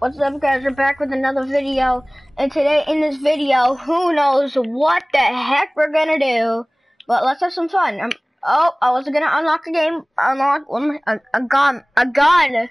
What's up guys, we're back with another video, and today in this video, who knows what the heck we're gonna do, but let's have some fun. Um, oh, I was gonna unlock a game, unlock a, a gun, a gun,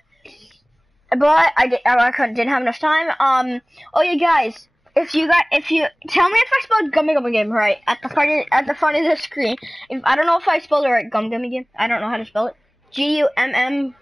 but I, did, I couldn't, didn't have enough time. Um, oh yeah guys, if you got, if you, tell me if I spelled Gummy Gummy Game right, at the front, of, at the front of the screen. If, I don't know if I spelled it right, Gum Gummy Game, I don't know how to spell it. G-U-M-M,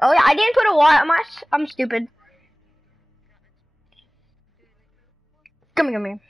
oh yeah, I didn't put a Y, I'm, I'm stupid. Come here, come here.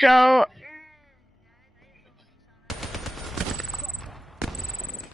So,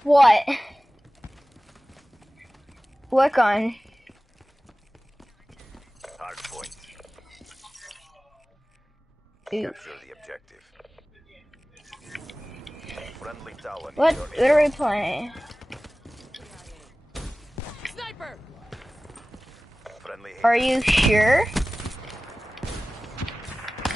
what? What gun? Hard point. Capture the objective. Friendly Talon. What? in What are we playing? Sniper! Friendly Are you sure?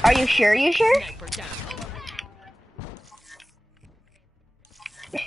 Are you sure? You sure?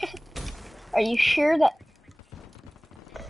Are you sure that?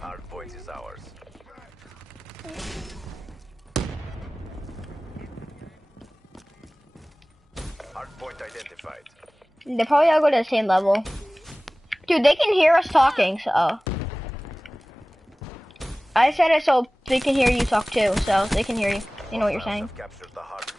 Hard point is ours. Hard point identified. They probably all go to the same level. Dude, they can hear us talking, so. I said it so they can hear you talk too, so they can hear you. You know what you're saying.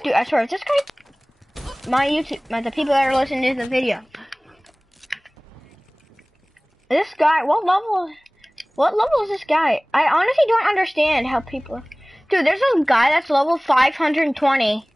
Dude, I swear, is this guy? My YouTube, my, the people that are listening to the video. This guy, what level? What level is this guy? I honestly don't understand how people. Dude, there's a guy that's level 520.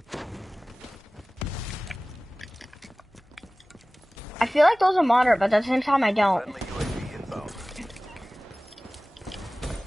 I feel like those are moderate, but at the same time I don't. Friendly UAV inbound.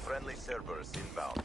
Friendly Cerberus inbound.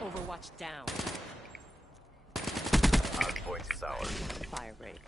Overwatch down. Hard point is ours. Fire rate.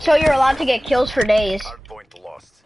So you're allowed to get kills for days. Hard point lost.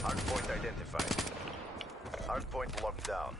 Hard point identified. Hard point locked down.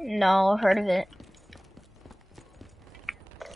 No, heard of it.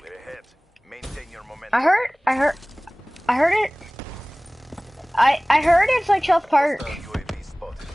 We're ahead. Maintain your momentum. I heard, I heard, I heard it. I I heard it's like South Park. Hostile UAV spotted.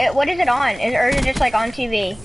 It, what is it on? Is, or is it just like on TV?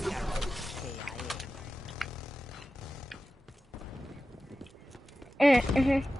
Mm, hmm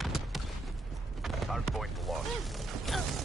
lost.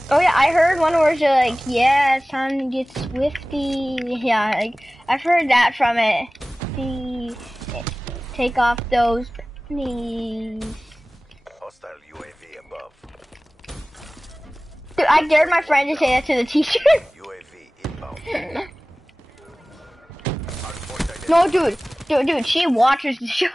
Oh yeah, I heard one where it's like, yeah, it's time to get swifty. Yeah, like I've heard that from it. The take off those knees. Hostile UAV above. Dude, I dared my friend to say that to the teacher. UAV inbound. Hard point identified. no, dude, dude, dude, she watches the show.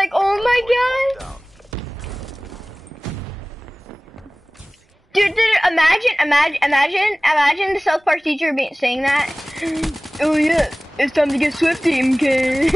Like, oh my god. Dude, dude, imagine, imagine, imagine, imagine the South Park teacher being saying that. Oh yeah, it's time to get swifty, okay?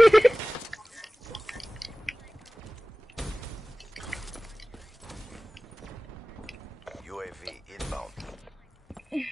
UAV inbound. Be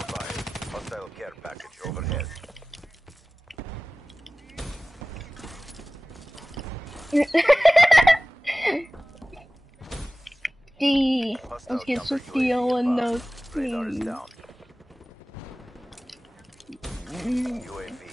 advised. Hostile care package overhead. D. On inbound. those things.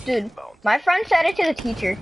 Dude, my friend said it to the teacher.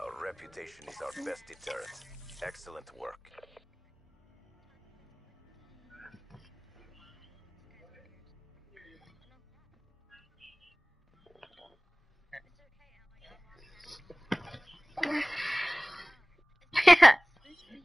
Our reputation is our best deterrent. Excellent work.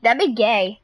That'd be gay.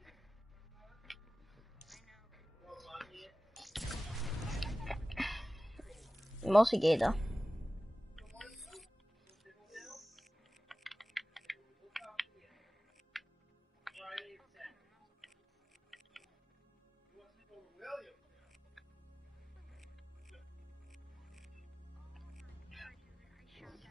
Mostly gay though.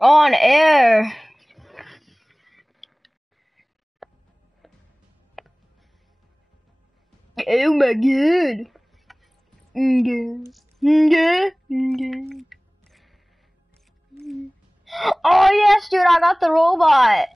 On air. Oh my god. Oh yes, dude, I got the robot.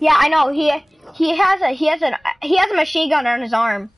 Yeah, I know. He he has a he has a he has a machine gun on his arm.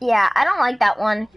Yeah, I don't like that one.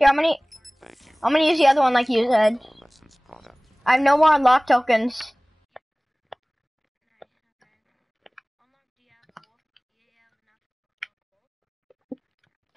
Yeah, I'm gonna I'm gonna use the other one like you said. I have no more unlock tokens.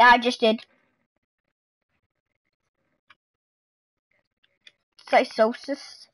I just did. Psychosis.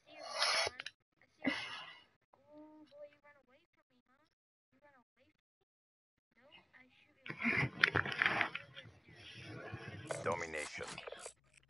Domination.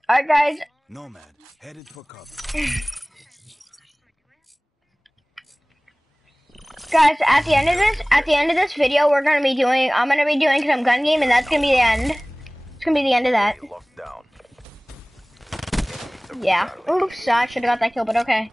Alright guys, Nomad, headed for cover. guys, at the end of this, at the end of this video, we're gonna be doing, I'm gonna be doing some gun game, and that's gonna be the end. It's gonna be the end of that. Yeah. Oops, I should have got that kill, but okay.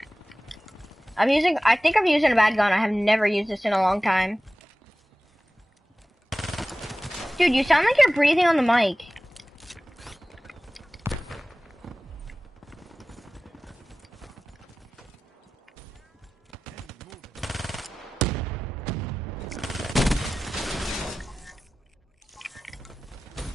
I'm using, I think I'm using a bad gun. I have never used this in a long time. Dude, you sound like you're breathing on the mic.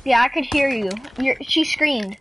Yeah, I could hear you. You're, she screamed.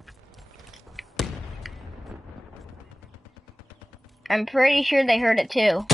I'm pretty sure they heard it too.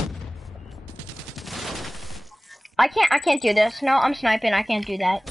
I can't, I can't do this. No, I'm sniping. I can't do that.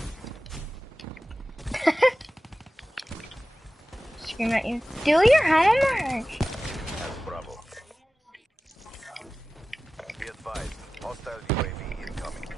Scream at you. Do your homework. As Bravo. Be advised. Hostile UAV incoming.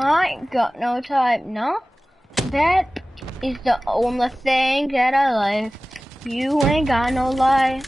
I ain't got no type, No, that is the only thing that I like. You ain't got no life.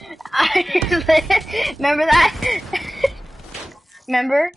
I remember that. remember?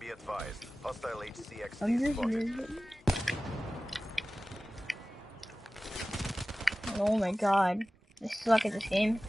Be advised. Hostile HCXD I'm just spotted. Oh my god. I suck at this game.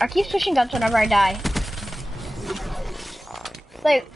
I keep switching guns whenever I die. Like,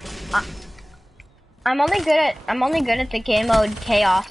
I'm only good at I'm only good at the game mode chaos.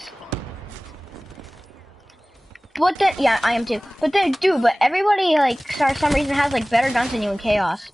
But then, yeah, I am too. But then, dude, but everybody like for some reason has like better guns than you in chaos.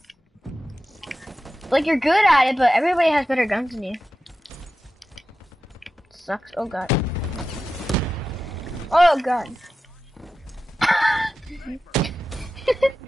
Like you're good at it, but everybody has better guns than you. Sucks. Oh god. Oh god.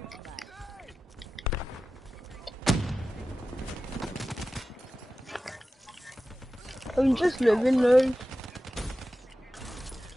I'm just living life.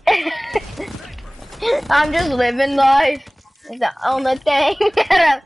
I'm just living life. It's the only thing I'm...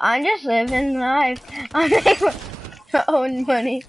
I'm just living life. I make my own money.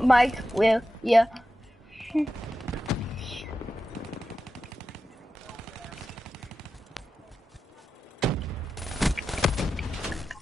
Mike will, yeah.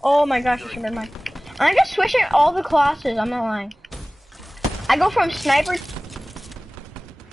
Oh my gosh. I'm just switching all the classes, I'm not lying. I go from sniper,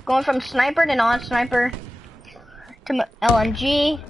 going from sniper to non-sniper, to LMG,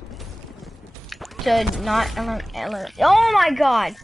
to not LM, LM. Oh my god!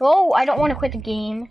Oh, I don't want to quit the game.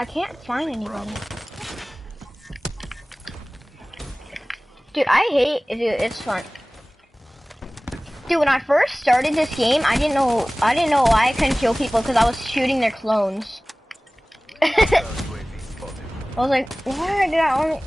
I can't find anybody. Dude, I hate it. Dude, it's fun. Dude, when I first started this game, I didn't know I didn't know why I couldn't kill people because I was shooting their clones. I was like, why did I only?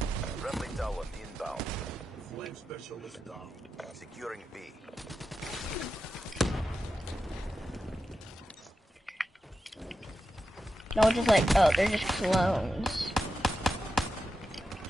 No, just like, oh, they're just clones.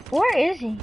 Where is he?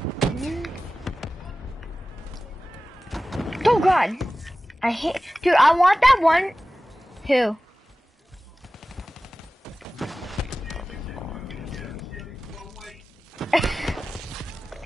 Oh god! I hate, dude, I want that one. Who?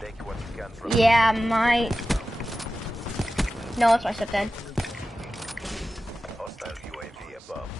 Take what you can from Yeah, my. No, it's my stepdad. hostile UAV above.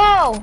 Oh!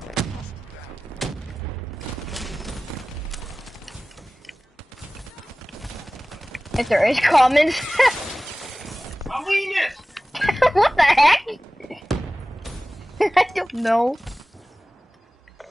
If there is comments. what the heck? I don't know.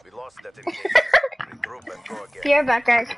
We lost that. Regroup and go again. Here, back guys.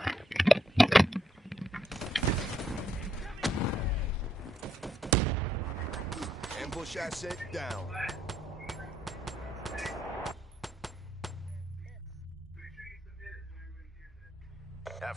Ambush asset down.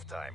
Halftime.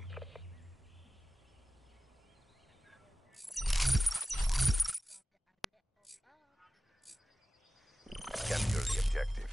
Capture the objective.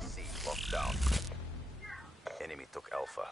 C locked down. Enemy took Alpha.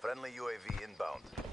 Friendly UAV inbound.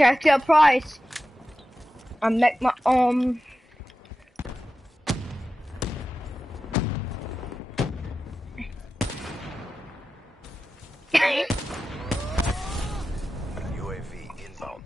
Checked the price. I make my um. UAV inbound.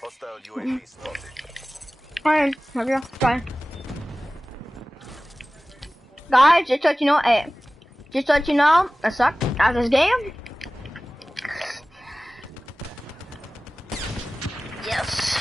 Hostile UAV spotted. Fine, love you. Bye. Guys, just let you know, hey, just let you know, I suck at this game. Yes.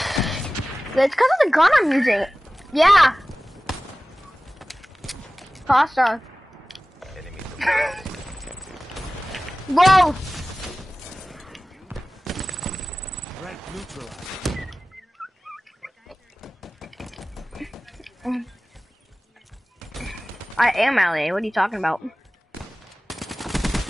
It's because of the gun I'm using. Yeah. Pasta. Whoa. I am LA. What are you talking about?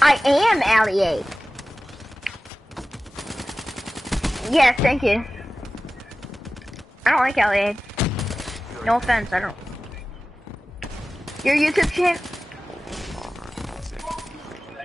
I am LA. Yes, thank you. I don't like LA. No offense, I don't. Your YouTube channel.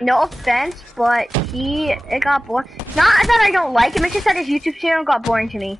No offense, but he it got boring. Not that I don't like him. It's just that his YouTube channel got boring to me.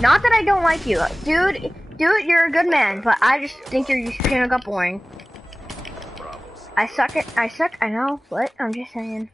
Not that I don't like you, dude. Dude, you're a good man, but I just think your YouTube channel got boring. I suck at I suck. I know, but I'm just saying.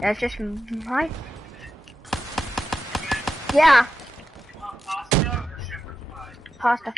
That's just my. Yeah. Pasta.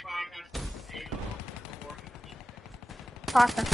Pasta.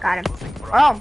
Got him. Oh.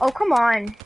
Oh, come on.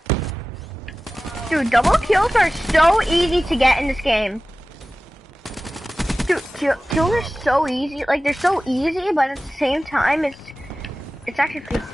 Dude, double kills are so easy to get in this game. Dude, kill, kills are so easy. Like, they're so easy, but at the same time, it's it's actually pretty.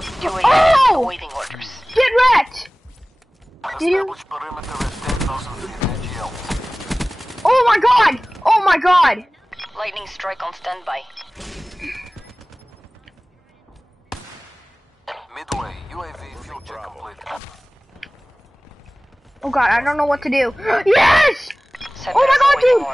Securing Oh! awaiting orders. Get wrecked! Did you? perimeter is 10,000 feet AGL. Oh my god! Oh my god! Lightning strike on standby. Oh god, I don't know what to do. yes! Oh my god, dude!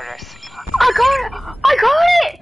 I got it! I got it!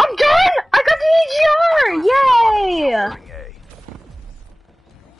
I'm done! I got the EGR! Yay!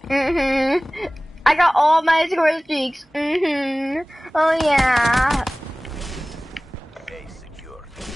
Mm-hmm. I got all my score streaks. Mm-hmm. Oh yeah.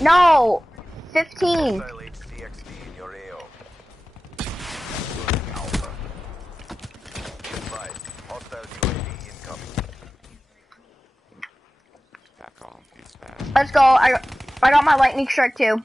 No! 15. Let's go. I I got my lightning strike too.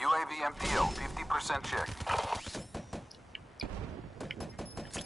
UAV MPO, 50% check.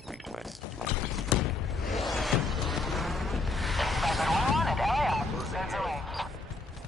Request.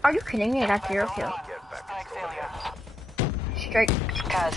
Are you kidding me? Zero kills. Get back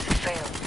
in failed.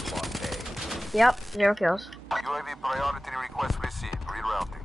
Lost A. Yep, zero kills. UAV priority request received. Rerouting.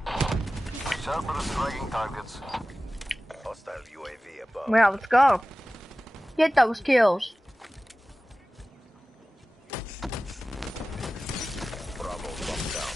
Cerberus flagging targets. Hostile UAV above. Well, let's go. Get those kills. Bravo locked down.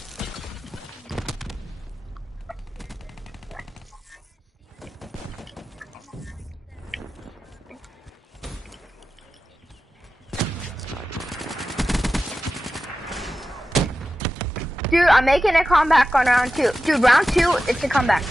Dude, I'm making a comeback on round two. Dude, round two, it's a comeback.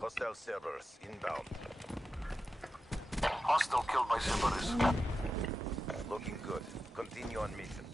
Hostile Cerberus inbound. Hostile killed by Cerberus. Looking good. Continue on mission.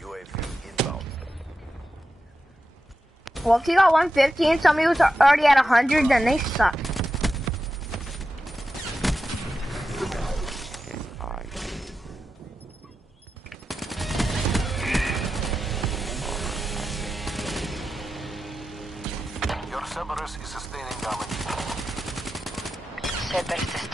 UAV inbound. Well, if he got 115, somebody was already at 100, then they suck.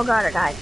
Oh god, I died.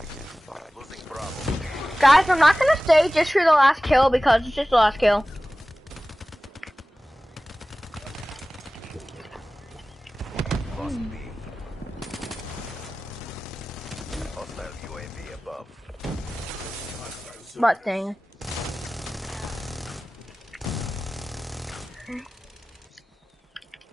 Guys, I'm not gonna stay just for the last kill because it's just the last kill. B. Hostile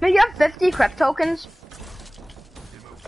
Man, you have 50 crep tokens?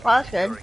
Well, that's good.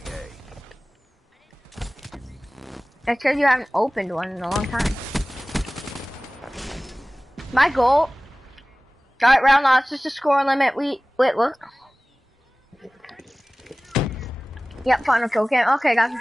That's because you haven't opened one in a long time. My goal. Alright, round lost is the score limit. We wait, what? Yep, final cam. Okay, guys. I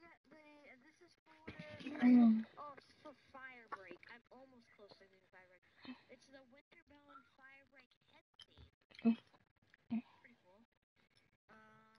got the. This is for. Oh, it's for Fire Break. I'm almost close to doing Fire Break. It's the Winterbound Fire Break head theme. Pretty cool. Um,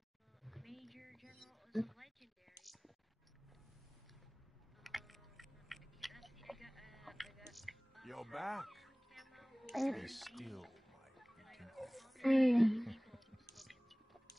Major General is legendary. Um, that's the. I got. Uh, I got. You're back. Stay still, my hawk. Mm.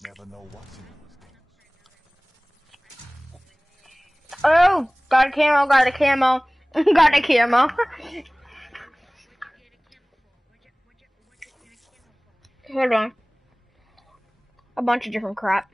Never know what's in those things. Oh, got a camo, got a camo, got a camo. Hold on. A bunch of different crap.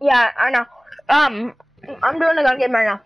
Yeah, I know. Um, I'm doing a gun game right now.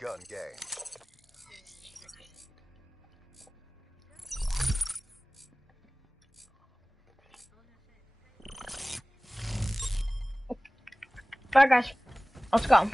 Gun game. Alright, guys, let's go.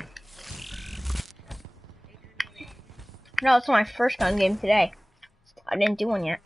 No, it's my first gun game today. I didn't do one yet.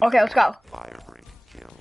Okay, let's go. Fire break kill.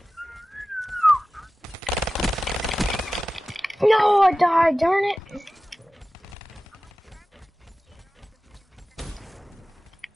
No, I died. Darn it.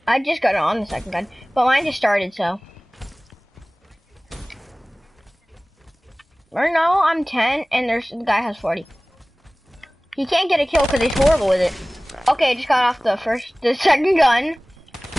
I just got on the second gun, but mine just started, so. Or no, I'm 10, and there's the guy has 40. He can't get a kill because he's horrible with it. Okay, I just got off the first, the second gun.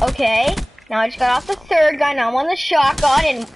Okay, now I just got off the third gun. Now I'm on the shotgun, and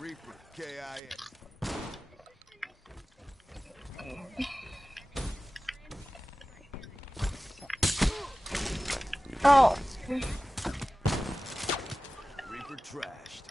Reaper, oh, Reaper trashed.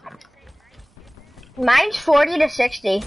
Mine's 40 to 60.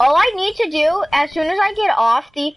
All I need to do as soon as I get off the.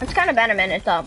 It's kind of been a minute though.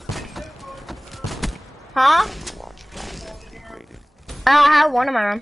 Huh? I have one of my room.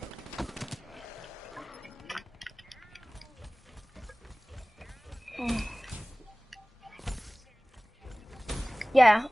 Yeah,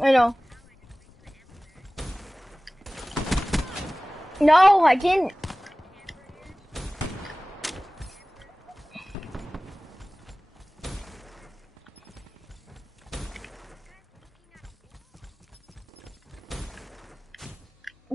I know. No, I didn't.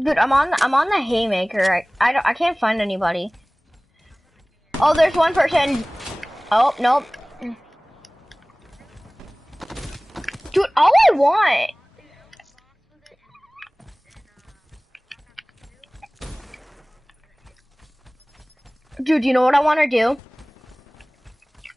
Dude, I'm on. I'm on the haymaker. I, I don't. I can't find anybody. Oh, there's one person. Oh nope. Dude, all I want. Dude, you know what I want to do?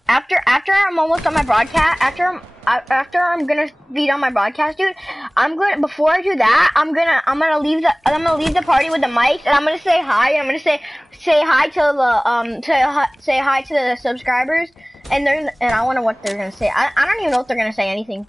After after I'm almost on my broadcast, after I'm after I'm gonna be on my broadcast, dude, I'm gonna before I do that, I'm gonna I'm gonna leave the I'm gonna leave the party with the mics, and I'm gonna say hi. and I'm gonna say say hi to the um to say hi to the subscribers, and they're and I wonder what they're gonna say. I I don't even know if they're gonna say anything.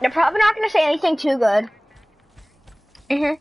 They're probably not gonna say anything too good. Mhm.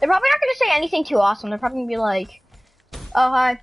They're probably not gonna say anything too awesome. They're probably gonna be like, "Oh hi."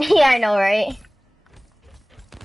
yeah, I know, right?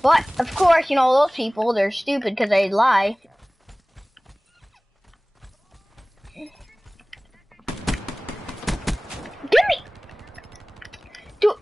But of course, you know those people. They're stupid because they lie. Get me, dude.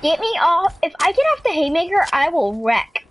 Get me off. If I get off the haymaker, I will wreck.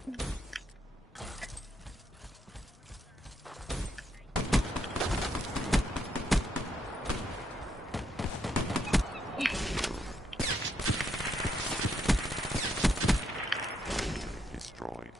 Destroyed.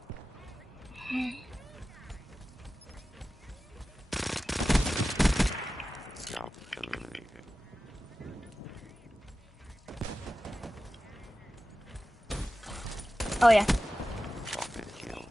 Scout eliminated. Oh yeah. Prophet killed.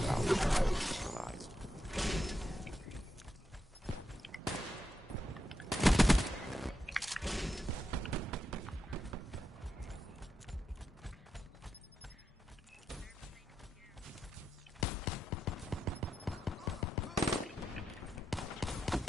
Scout neutralized.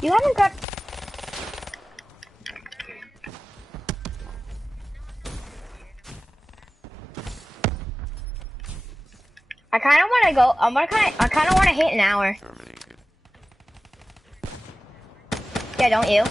You haven't got. I to go. I'm gonna kind. I kind of want to hit an hour. Yeah, don't you?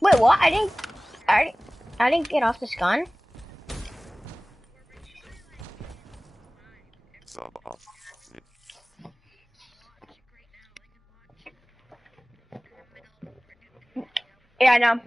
Wait, what? I didn't. I. I didn't get off this gun. Yeah, I It, watch it right now. I can watch in the middle of a new video. Yeah, I know.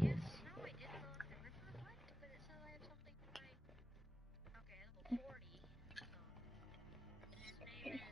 Yes, no, I did go to River Reflect, but it said I had something for my. Okay, level 40. So. And his name is.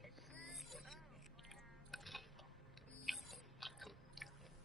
It says. Oh, my.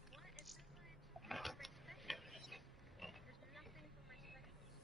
What? It says I had something for my specialist. There's nothing for my specialist.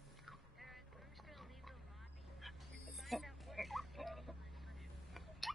Alright, I'm just gonna leave the lobby and find out what is wrong with my specialist.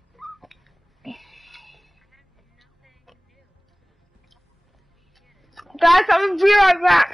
Guys,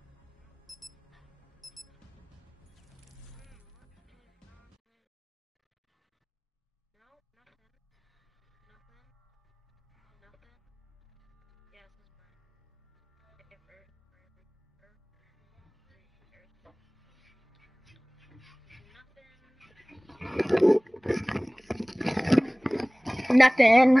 Nothing.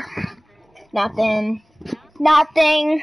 Nothing. Nothing.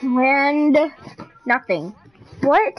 And nothing. What?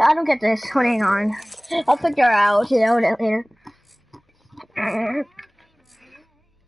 I don't get this. Hold on. I'll figure out you know later.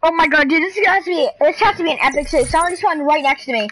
Oh my god, dude, this has to be this has to be an epic save. Someone just spawned right next to me.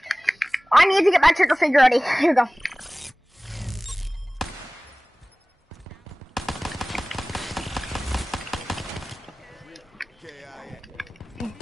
I need to get my trigger finger ready. Here we go. KIA.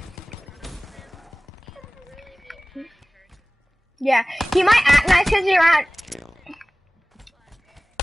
Yeah, he might act nice because you're at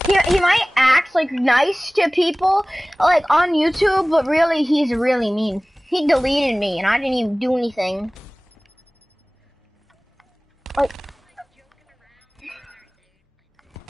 he, he might act like nice to people like on YouTube, but really he's really mean. He deleted me and I didn't even do anything. Like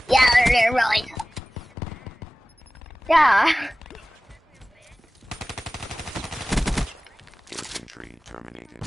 Yeah, they're, they're really Yeah. Infantry terminated.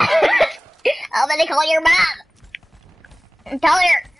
Oh, I'm gonna call your mom. Tell her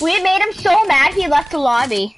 We made him so mad he left the lobby.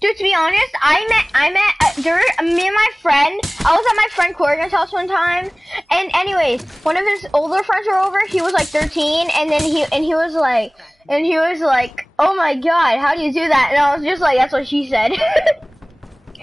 Dude, to be honest, I met I met uh, there, me and my friend. I was at my friend Corrigan's house one time, and anyways, one of his older friends were over. He was like 13, and then he and he was like, and he was like, "Oh my god, how do you do that?" And I was just like, "That's what she said."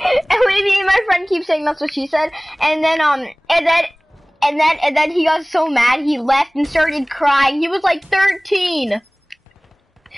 and me and my friend keep saying that's what she said, and then um, and then and then and then he got so mad he left and started crying. He was like 13.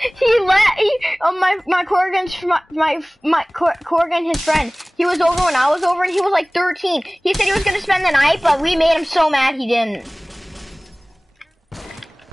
He left. he oh my my Corrigan's my my, my Cor- Corrigan his friend. He was over when I was over and he was like 13. He said he was gonna spend the night, but we made him so mad he didn't.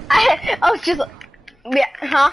I I was just yeah huh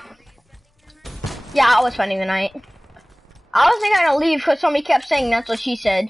yeah I was spending the night. I was thinking to leave because somebody kept saying that's what she said.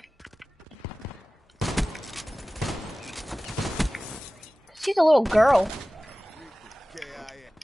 She's a little girl.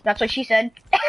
That's what she said.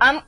um,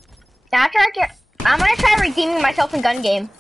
after I get, I'm gonna try redeeming myself in gun game.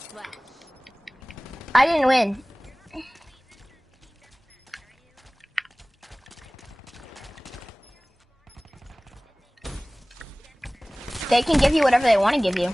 I didn't win. They can give you whatever they want to give you.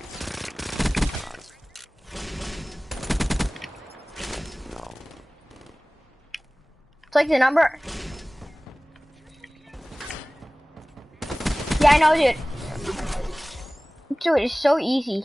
No. It's like the number. Yeah, I know, dude. Dude, it's so easy.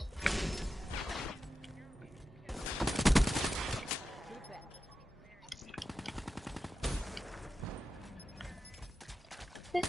This,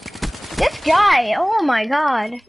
this guy, oh my god.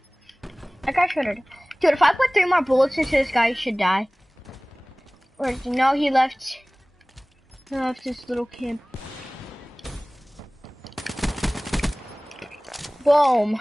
That guy should have. Dude, if I put three more bullets into this guy, he should die. Or no, he left. He left this little camp. Boom.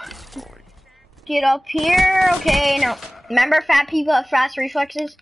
Get up here. Okay, no. Remember fat people have fast reflexes?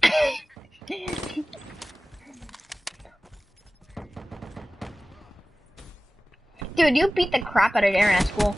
Dude, you beat the crap out of Aaron at school.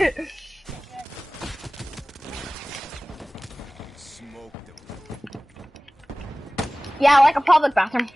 yeah, like a public bathroom.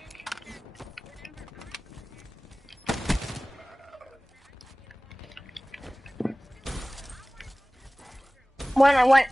When I went.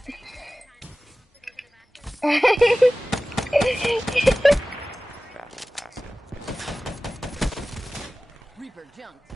Reaper junked.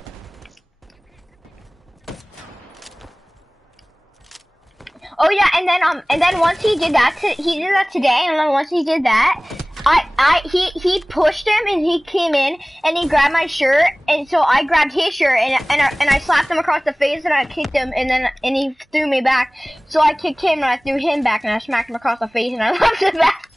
Oh yeah, and then um, and then once he did that, he did that today, and then once he did that, I, I, he, he pushed him, and he came in, and he grabbed my shirt, and so I grabbed his shirt, and and I, and I slapped him across the face, and I kicked him, and then and he threw me back, so I kicked him, and I threw him back, and I smacked him across the face, and I left him back.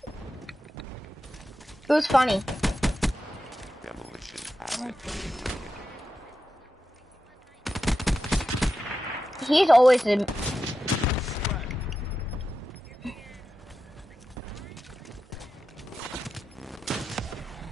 It was funny. He's always a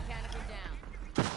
Mechanical down.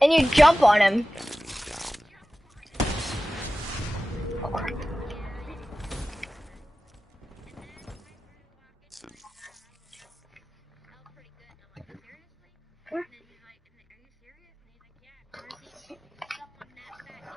and you jump on him. Some That was pretty good. And I'm like, seriously? And then he's like, are you serious? And he's like, yeah, I've never seen someone that fat. or someone, like, on him.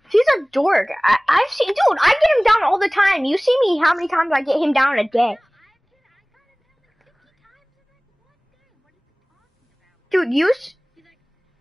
He's a dork. I, I've seen, dude. I get him down all the time. You see me how many times I get him down a day, I did, I got him down like 50 times in like one day. What are you talking about? dude. You s-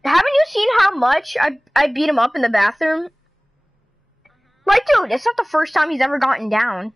haven't you seen how much I I beat him up in the bathroom? Uh-huh. Like, dude, it's not the first time he's ever gotten down.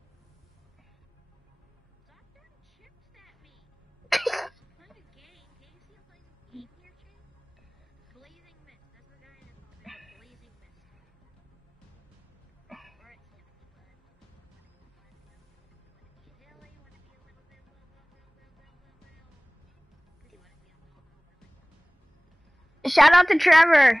Shout out to Trevor.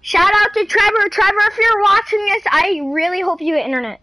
Shout out to Trevor. Trevor, if you're watching this, I really hope you get internet.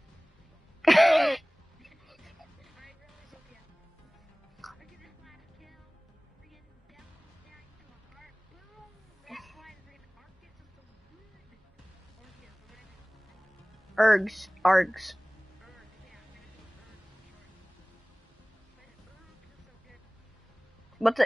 I really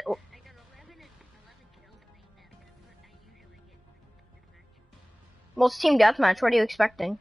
hope you. Well, it's team deathmatch. What are you expecting?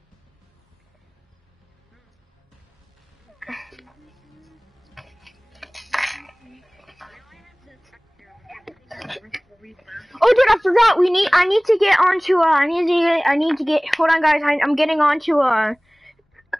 Oh, dude, I forgot. We need. I need to get onto. Uh, I need to get. I need to get. Hold on, guys. I, I'm getting onto. Uh,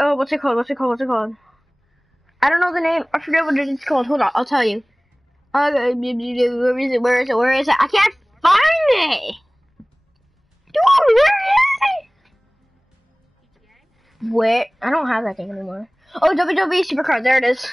oh, what's it called? What's it called? What's it called? I don't know the name. I forget what it's called. Hold on, I'll tell you. Uh, where is it? Where is it? Where is it? I can't find it. Dude, where is it? Where? I don't have that thing anymore. Oh, WWE Supercard. There it is.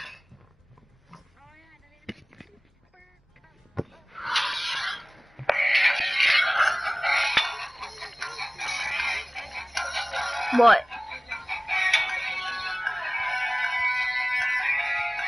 What?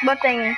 What thing?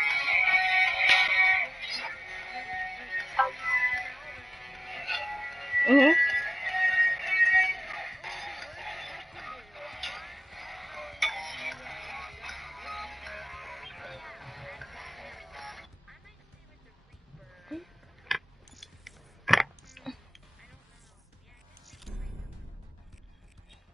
Mhm.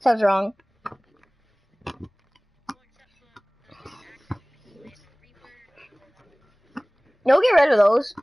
Sounds wrong. You'll get rid of those.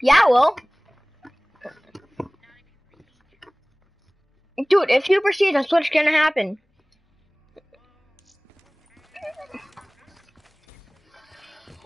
Yeah, I will. Dude, if you proceed, that's what's gonna happen.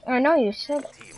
I know you said. Team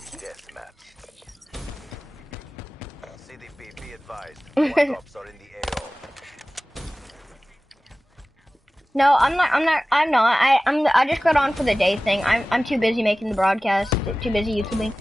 No, I'm not. I'm not. I'm not. I. I'm. I just got on for the day thing. I'm. I'm too busy making the broadcast. Too busy YouTubing.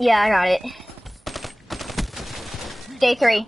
Yeah, I got it. Day three.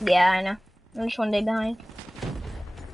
Yeah, I know. I'm just one day behind.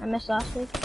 I missed last week.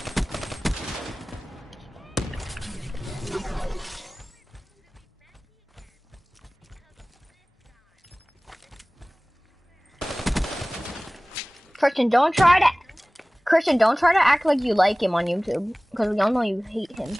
Christian, don't try to. Christian, don't try to act like you like him on YouTube, because we all know you hate him.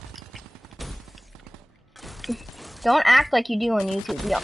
Don't act like you do on YouTube. Yup.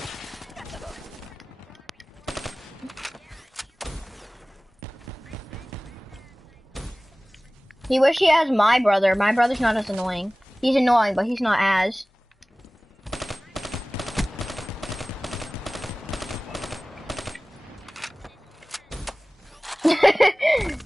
He wish he has my brother. My brother's not as annoying. He's annoying, but he's not as.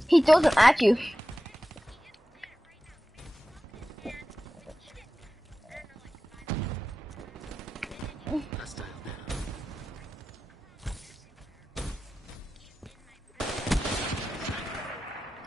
he throws them at you.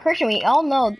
Christian, we all know.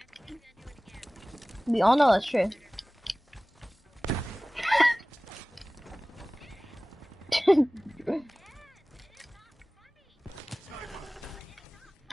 We all know that's true.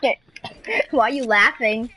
Yeah. Why are you laughing?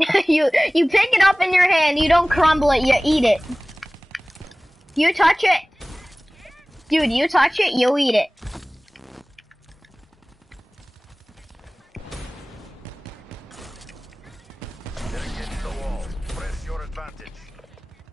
you you pick it up in your hand, you don't crumble it, you eat it. You touch it. Dude, you touch it, you eat it.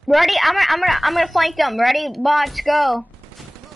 Ready? I'm gonna I'm gonna I'm gonna flank them. Ready? Bots, go.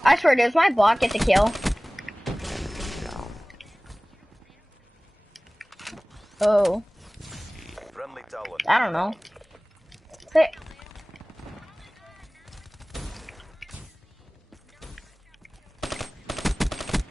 I swear, does my bot get the kill? Oh. I don't know. Hey.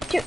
Dude,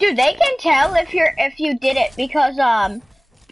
dude, they can tell if you're if you did it because um,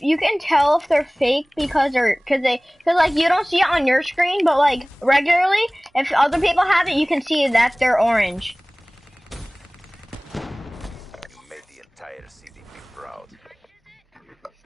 you can tell if they're fake because they're because they because like you don't see it on your screen, but like regularly, if other people have it, you can see that they're orange.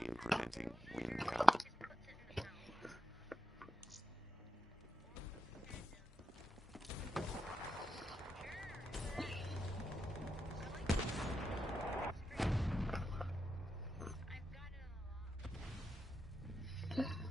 Incrementing win count.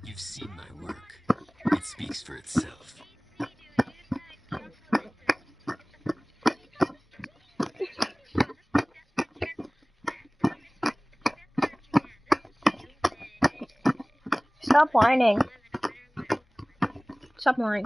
You've seen my work. It speaks for itself. Stop whining. Stop lying.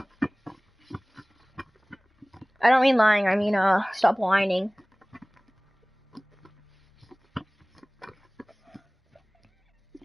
I don't mean lying, I mean uh stop whining.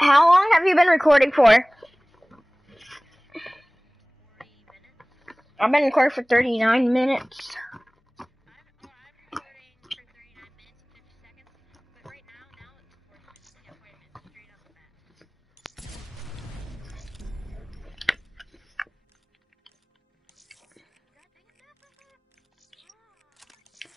How long have you been recording for? I've been recording for 39 minutes.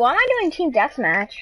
Why am I doing team deathmatch?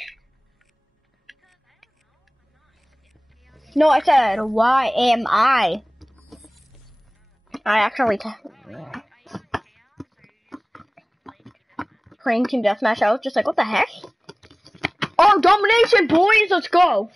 No, I said, why am I? I actually playing team deathmatch. I was just like, what the heck? Oh, domination, boys! Let's go.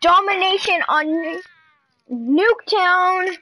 Domination on Nuketown.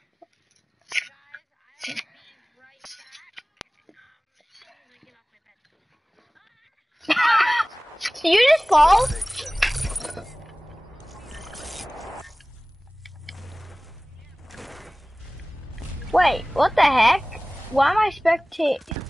Did you just fall? Wait, what the heck? Why am I spectating?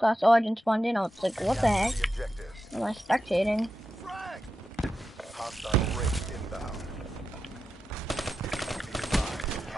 So I Origin spawned in, I was like, what the heck? Am I spectating?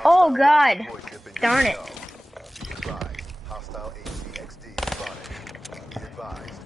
Oh god! Darn it.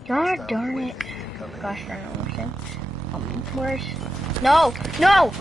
God darn it. Gosh darn it, I'm saying. Um. No! No!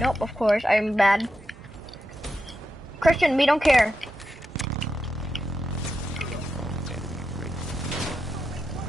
Nope, of course. I'm bad. Christian, we don't care.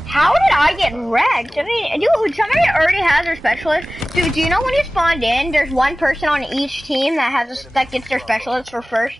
How did I get wrecked? I mean, dude, somebody already has their specialist. Dude, do you know when you spawned in, there's one person on each team that has a, that gets their specialist for first?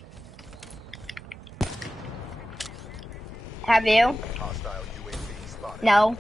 Have you? Hostile UAV spotted. No.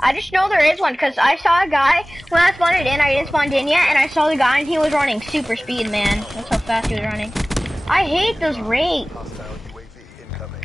I just know there is one because I saw a guy when I spawned in. I didn't spawn in yet, and I saw the guy and he was running super speed, man. That's how fast he was running. I hate those rates. Hostile UAV incoming.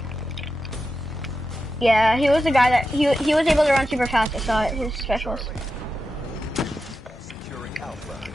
Yeah, he was the guy that he he was able to run super fast. I saw it, his specials. Charlie. Securing Alpha.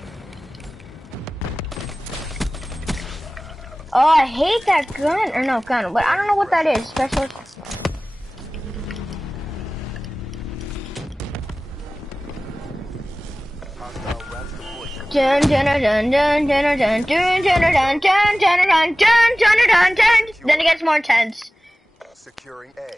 Oh, I hate that gun or no gun, but I don't know what that is. Specialist. Hostile rats deploy ship. Dun dun dun dun dun dun dun dun dun dun dun dun dun dun dun dun dun. Then it gets more intense. Securing A.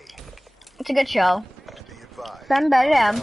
It's a good show. Be advised. Bum, ba, dum.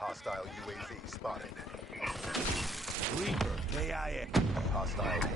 Hostile UAV spotted. Reaper, KIA. Hostile HATR detected.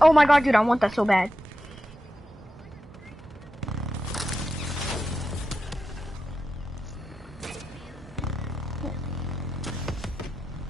Oh my god, dude, I want that so bad.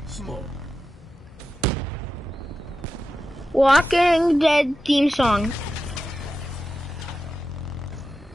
Smoke. Walking Dead theme song.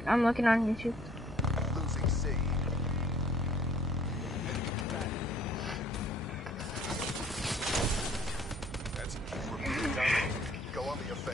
I'm looking on YouTube.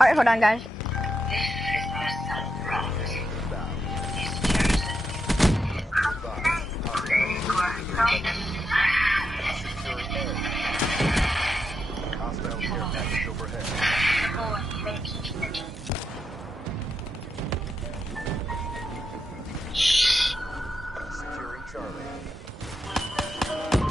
Alright, hold on, guys.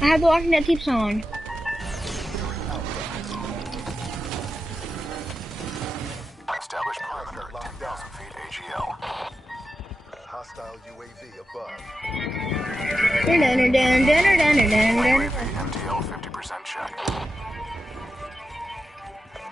I have the Walking Dead theme song. 50% check.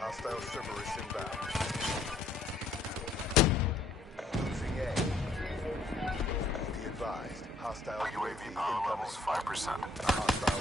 Hostile Cerberus inbound. Losing A. Be advised. Hostile UAV levels 5%. Hostile.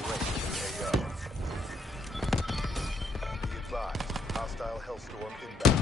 Be advised. Hostile Hellstorm inbound.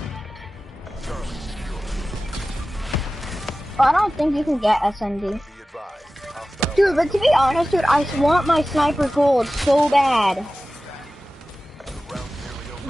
Charlie secure. I don't think you can get. Hostile Dude, but to be honest, dude, I want my sniper gold so bad.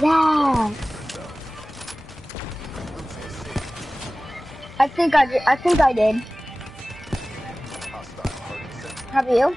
Yeah. I think I did. I think I did. Have you?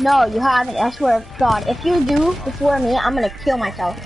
No, you haven't. I swear to God. If you do before me, I'm gonna kill myself.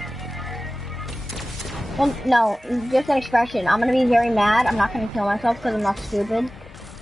Well, no, just an expression. I'm gonna be very mad. I'm not gonna kill myself because I'm not stupid.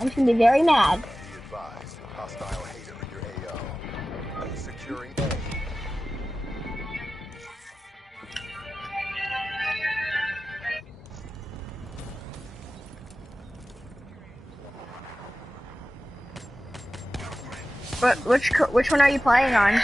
I'm just gonna be very mad. Be advised. Hostile HATR in your AO. Securing A. But which which one are you playing on?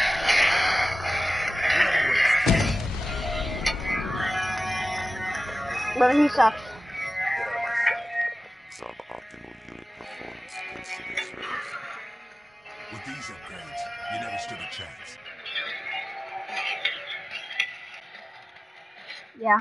But he sucks. Get out of my sight. Suboptimal unit performance considered service. With these upgrades, you never stood a chance. Yeah.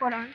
Hold on.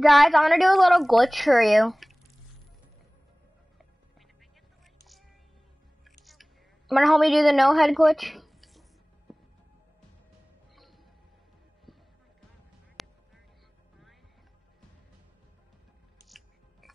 guys, I'm gonna do a little glitch for you. I'm gonna help me do the no head glitch.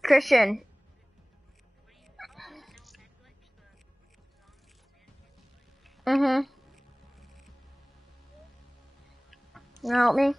Christian. Mhm. You help me?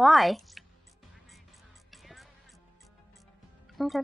Why? Okay.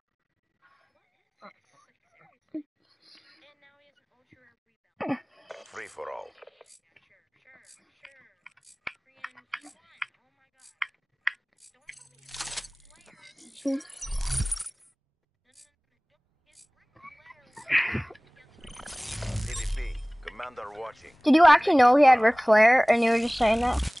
Watching. Did you actually know he had Ric Flair and you were just saying that?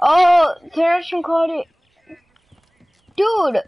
Oh, some called it. Dude!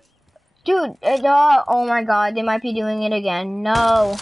Dude, uh, oh my god, they might be doing it again. No.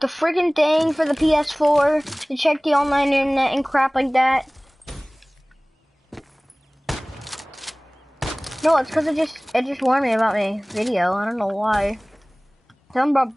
The freaking thing for the PS4 to check the online internet and crap like that. No, it's because it just it just warned me about my video. I don't know why. Something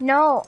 no.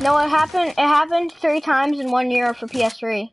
No, it happened. It happened three times in one year for PS3.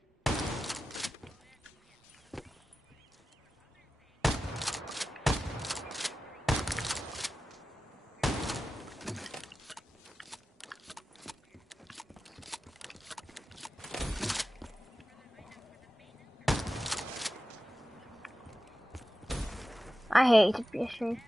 I hate the PS3.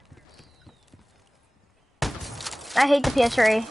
I hate the PS3.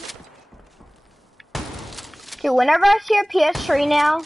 Dude, whenever I see a PS3 now,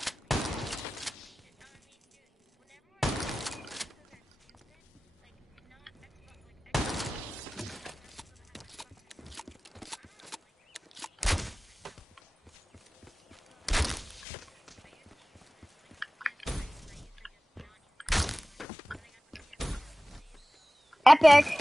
epic.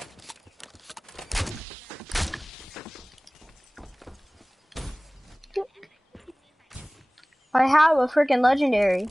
I have a freaking legendary.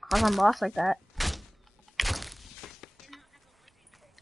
Cause I'm boss like that.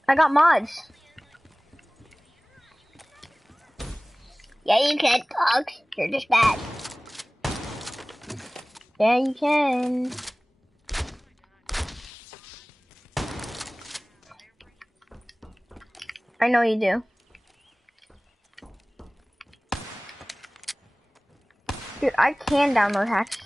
I got mods. Yeah, you can, dogs. You're just bad. Yeah, you can. I know you do. Dude, I can download hacks.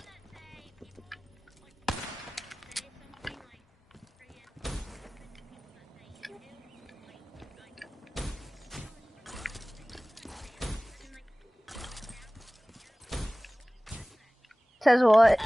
Says what?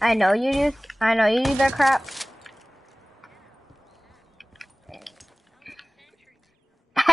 I know you do. I know you do that crap.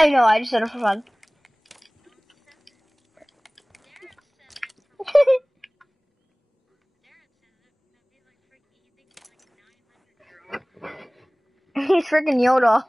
I know, I just said it for fun. He's freaking Yoda.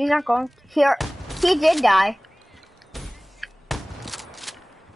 He's not going. Here, he did die.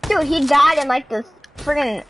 Dude, he died in like the friggin'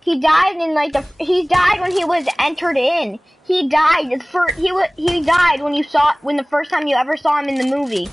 He died in like the. He died when he was entered in. He died for he was he died when you saw when the first time you ever saw him in the movie.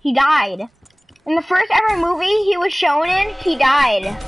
He died. In the first ever movie he was shown in, he died.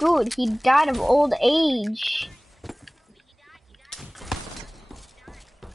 Dude, he died of old age.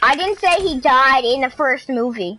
I didn't say he died in the first movie.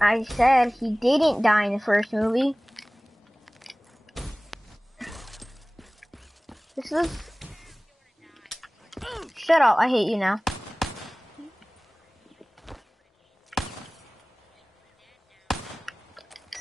I said he didn't die in the first movie. This is... Shut up, I hate you now.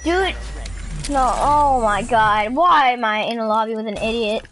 Dude, no, oh my god, why am I in a lobby with an idiot?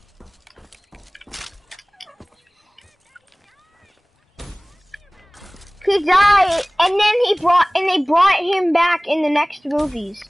He died, and then he brought, and they brought him back in the next movies.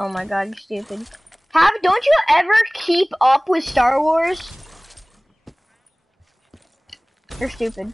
Oh my god, you're stupid. Have, don't you ever keep up with Star Wars? You're stupid.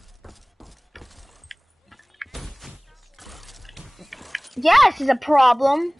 Yes, is a problem.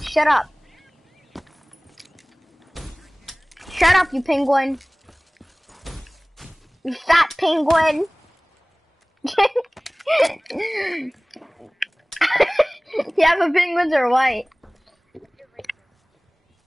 Shut up. Shut up, you penguin. You fat penguin. yeah, but penguins are white.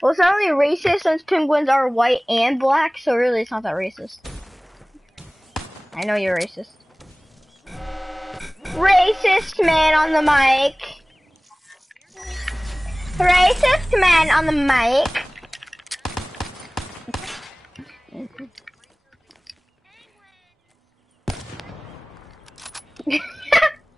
Well, it's not really racist since penguins are white and black, so really it's not that racist. I know you're racist. Racist man on the mic. Racist man on the mic.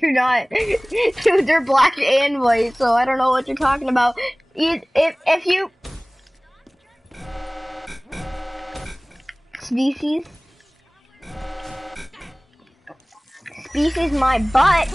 They're not. Dude, they're black and white, so I don't know what you're talking about. If, if you... Species? Species my butt.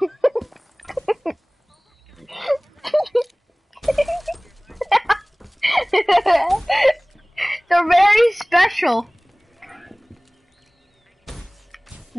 They're very special.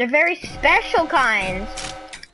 They're very special kinds.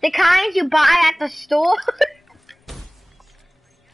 The kinds you buy at the store.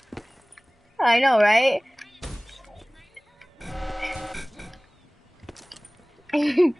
I know, right?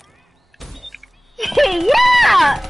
yeah!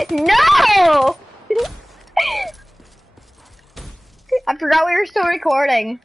No! I forgot we were still recording.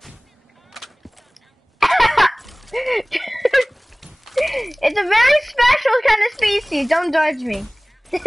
It's a very special kind of species. Don't judge me.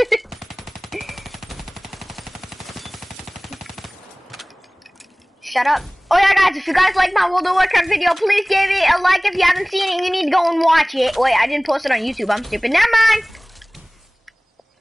Shut up. Oh yeah, guys, if you guys like my World of Warcraft video, please give it a like. If you haven't seen it, you need to go and watch it. Wait, I didn't post it on YouTube. I'm stupid. Never mind.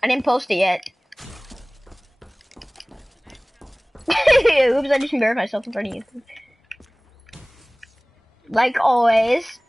I didn't post it yet. Oops, I just embarrassed myself in front of you. Like always.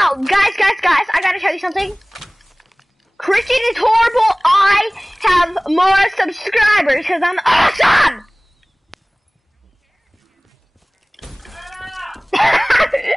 no, guys, guys, guys, I gotta tell you something. Christian is horrible. I have more subscribers because I'm awesome.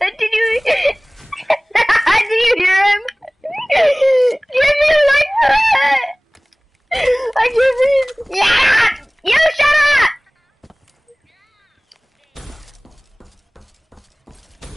Did you? Did you hear him? Give me like that. I give me. Yeah. You shut up.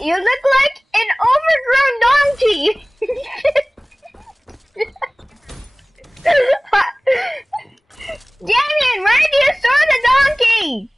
You look like an overgrown donkey! Damien, where do you saw the donkey?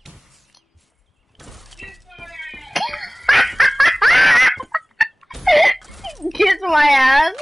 Kiss my ass.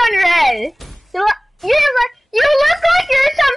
on your head? You look, you look, you look like you're some.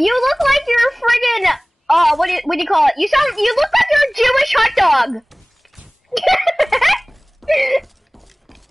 You look like you're friggin' Oh, what do you, what do you call it? You sound, you look like you're a Jewish hot dog.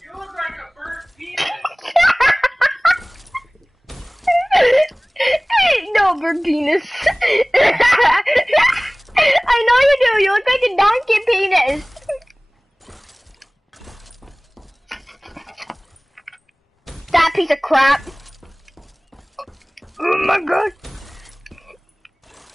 You look like a burnt penis. No bird penis. I know you do. You look like a donkey penis. That piece of crap. Oh my god.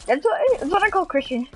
That's what, that's what I call Christian.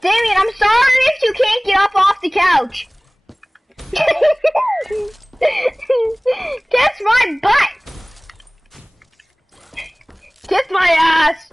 Damien, I'm sorry if you can't get up off the couch. Kiss my butt! Kiss my ass!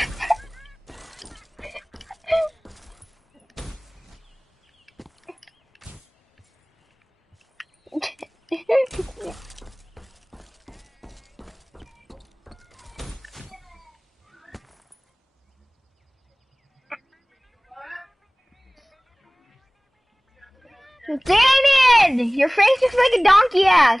Damien! Your face looks like a donkey ass.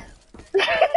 I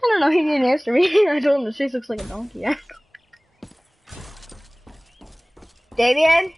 don't know, he didn't answer me. I told him his face looks like a donkey ass. Damien?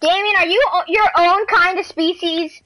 Damien, are you your own kind of species?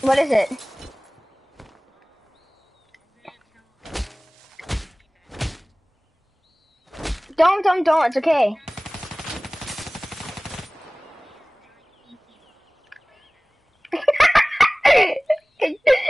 what is it? Don't, don't, don't. It's okay.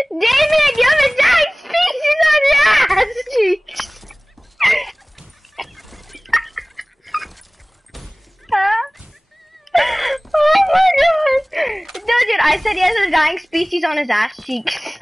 Damien, you have a giant species on your ass cheeks. oh my god. No, dude, I said he has a dying species on his ass cheeks.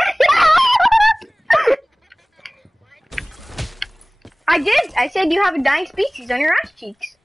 I did. I said you have a dying species on your ass cheeks.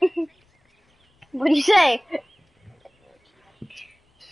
what do you say?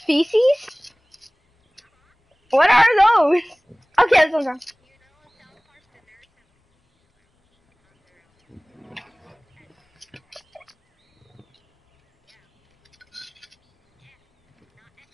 Feces? What are those? Okay, this one's wrong.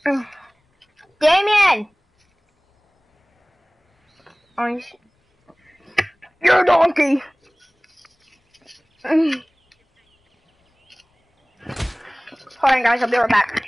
Ugh. Damien! You're a donkey! Mm. Hold on, guys. I'll be right back.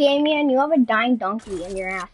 Damien, you have a dying donkey in your ass.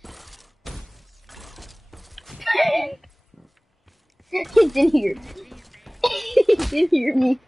he didn't hear. he didn't hear me.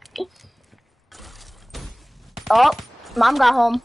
Oh, mom got home.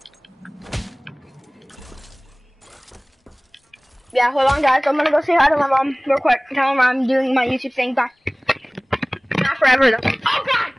Yeah, hold on, guys. I'm gonna go say hi to my mom real quick. Tell her I'm doing my YouTube thing. Bye. Not forever though. Oh God!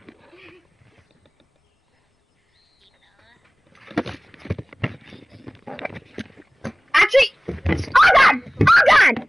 Actually, oh God! Oh God!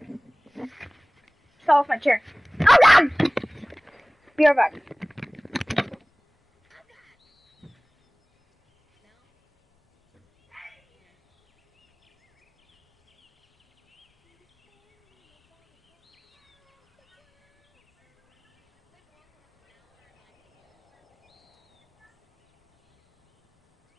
Fell off my chair. Oh God! Be right back.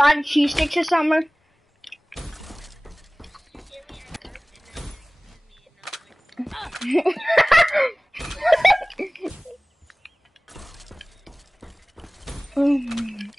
Lot of cheese sticks this summer? Mm.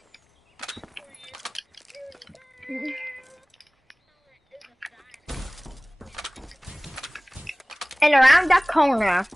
and around that corner.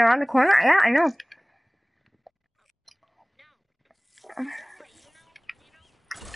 And around the corner? Yeah, I know.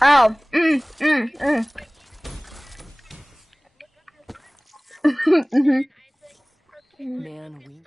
Oh, mm, mm, mm. Mhm. Man, we.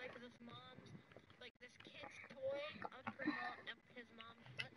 like this mom's, like this kid's toy up her mom, up his mom's butt,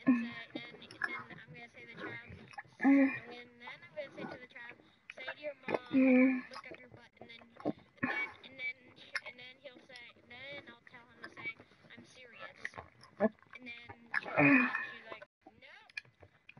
and say, and, and then I'm gonna say to the child, and then I'm gonna say to the child, say to your mom, look up your butt, and then, and then, and then, sh- and then he'll say, then I'll tell him to say, I'm serious, and then she'll, and she's like, no,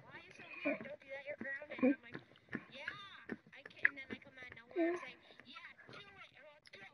why are you so weird? Don't do that. You're grounded. And I'm like, yeah, I can. And then I come out of nowhere and say, yeah, do it, or I'll do it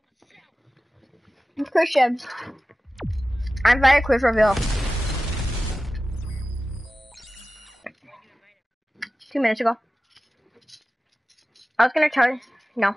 myself. Christian. I invited quiz reveal. Two minutes ago. I was gonna tell you. No.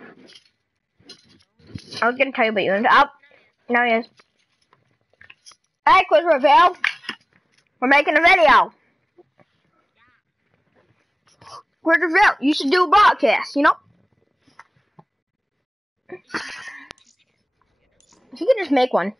I was gonna tell you, but you ended up. Now he is. Hey, quiz reveal. We're making a video. Quiz reveal. You should do a broadcast, you know? Just make one.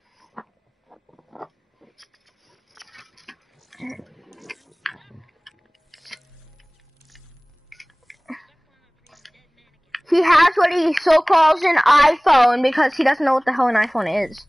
He has what he so calls an iPhone because he doesn't know what the hell an iPhone is.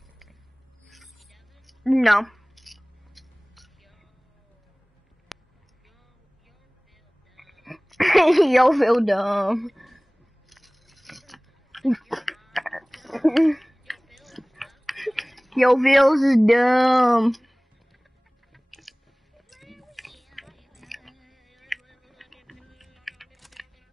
No. Yo, feel dumb. Yo, Vils is dumb.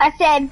I said.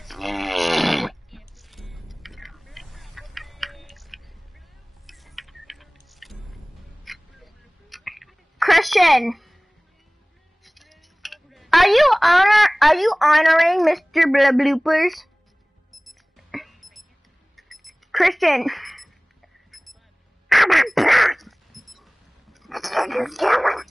Christian. Are you honoring Mr. Bloopers? Christian.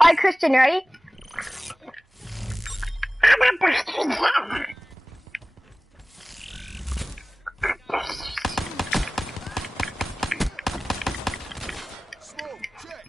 Hi, Christian, ready? Smoke, check.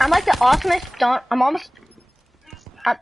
I'm like the I'm almost. Uh,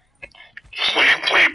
Scrap.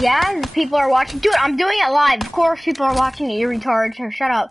yeah, people are watching. Dude, I'm doing it live. Of course, people are watching it. You retard. So shut up.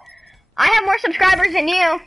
I have more subscribers than you.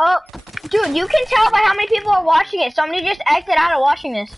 Oh, dude, you can tell by how many people are watching it. Somebody just acted out of watching this.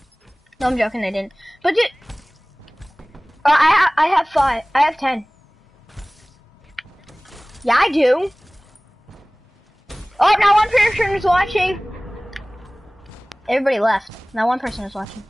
No, I'm joking. They didn't. But dude, uh, I ha I have five. I have ten. Yeah, I do. Person is watching. Everybody left. Now one person is watching.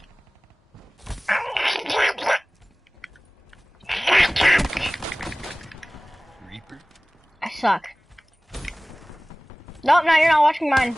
Reaper? I suck. Nope, no, you're not watching mine.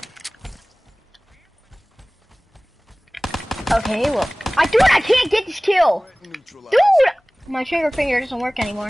Okay, well, I dude, I can't get this kill. Dude, my trigger finger doesn't work anymore.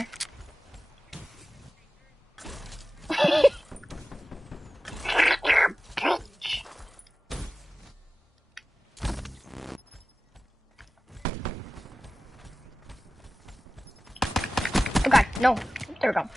Oh god, no. There we go.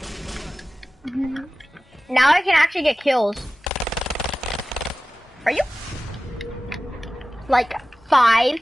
Now I can actually get kills. Are you? Like five?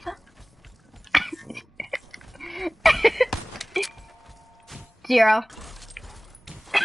Zero.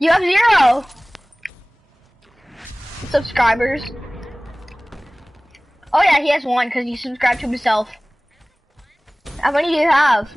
You have zero subscribers. Oh yeah, he has one because he subscribed to himself. How many do you have?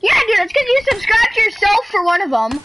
Yeah, dude, it's because you subscribed to yourself for one of them.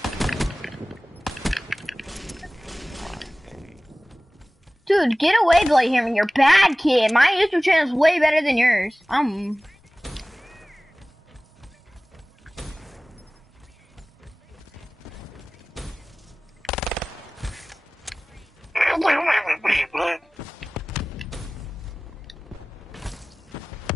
Dude, get away, Blighthammer. You're bad, kid. My YouTube channel is way better than yours. Um.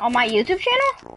On my YouTube channel?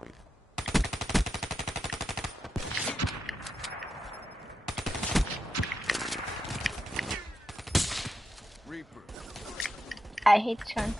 I hate this gun.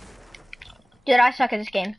Dude, I suck at this game.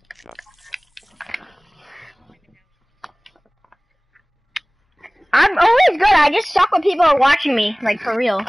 I'm always good. I just suck when people are watching me, like for real.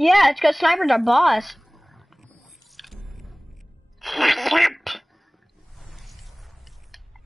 Yeah, it's because Sniper's our boss.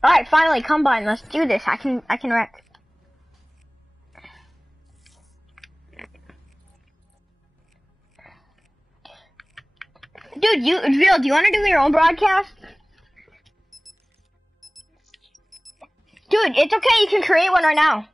Alright, finally, Combine, let's do this. I can, I can wreck. Dude, you, Real, do you want to do your own broadcast? Dude, it's okay, you can create one right now.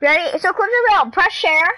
Ready? So click the real, press share.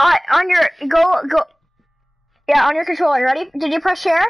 Alright, on your, go, go, yeah, on your controller. Ready? Did you press share?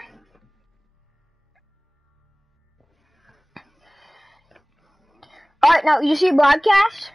Alright, now you see broadcast?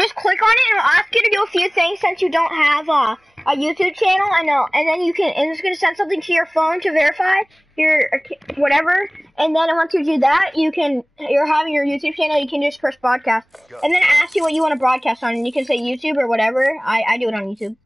Just click on it and it'll ask you to do a few things since you don't have uh, a YouTube channel. I know. And then you can, and it's going to send something to your phone to verify your, whatever. And then once you do that, you can, you're having your YouTube channel, you can just press broadcast. And then it asks you what you want to broadcast on, and you can say YouTube or whatever. I, I do it on YouTube.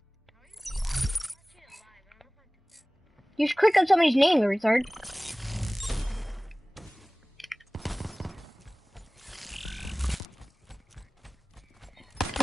You just click on somebody's name, you retard.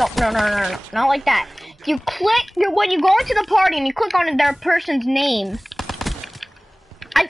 No, no, no, no, no, not like that. You click, you, when you go into the party and you click on their person's name. I.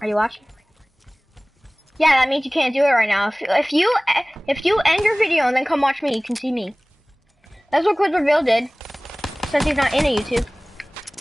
Are you watching? Yeah, that means you can't do it right now. If, if you if you end your video and then come watch me, you can see me. That's what Quiz Reveal did. Since he's not in a YouTube.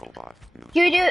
Robot. You do.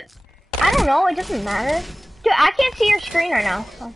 I don't know. It doesn't matter. Dude, I can't see your screen right now. So.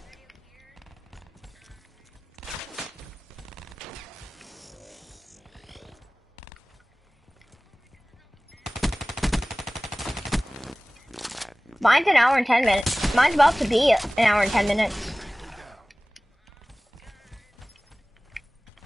Mine's an hour and ten minutes. Mine's about to be an hour and ten minutes.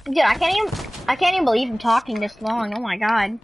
Dude, I can't even. I can't even believe I'm talking this long. Oh my god.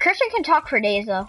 Christian can talk for days though.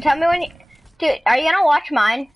Tell me when you. Dude, are you gonna watch mine?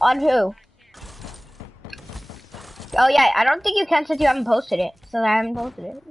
On who? Oh yeah, I don't think you can since you haven't posted it. So I haven't posted it.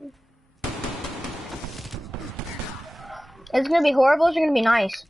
It's gonna be horrible. It's gonna be nice.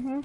Mhm.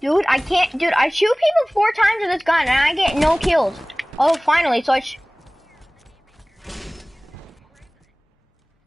Dude, I can't. Dude, I shoot people four times with this gun and I get no kills. Oh, finally. So I.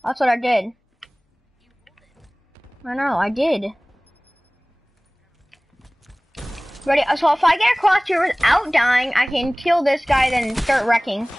That's what I did. I know, I did. Ready? So if I get across here without dying, I can kill this guy, then start wrecking.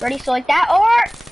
Ready? So like that, or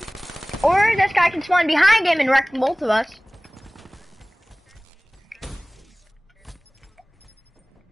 or this guy can spawn behind him and wreck both of us.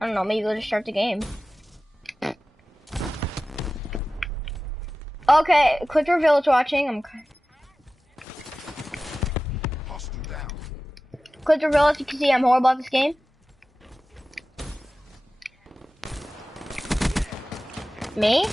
I don't know. Maybe we'll just start the game. Okay, quick reveal is watching. I'm. Quick reveal, as you can see, I'm horrible at this game. Me?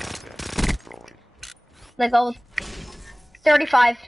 Like, oh, 35.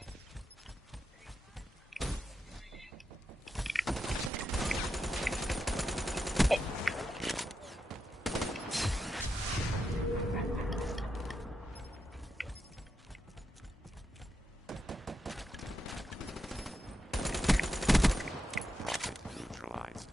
Prophet neutralized.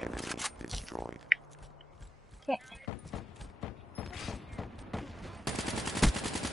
Enemy destroyed. Okay.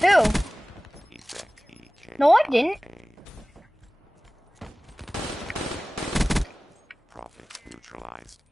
Who? Effect EK. No, I didn't. Prophet neutralized.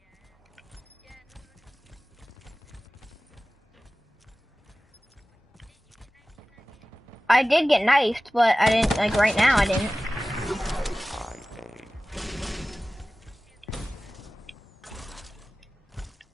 I did get knifed, but I didn't, like, right now I didn't. IA.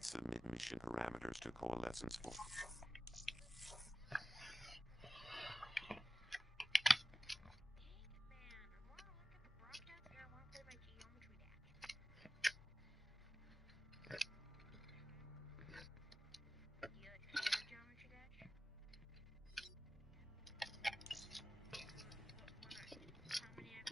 Submit mission parameters to coalescence for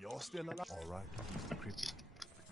You're still alive. All right, Mr. Crypto.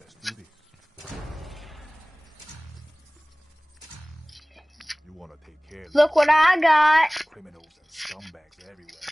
Let's do this. You want to take care of Look what I got. criminals and scumbags everywhere,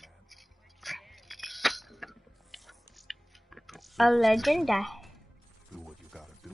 man. A legend. I- Do what you gotta do.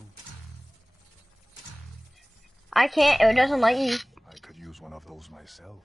I can't, it doesn't let you. I could use one of those myself.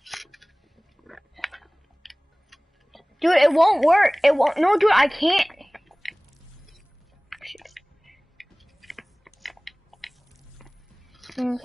Dude, it won't work. It won't. No, dude, I can't.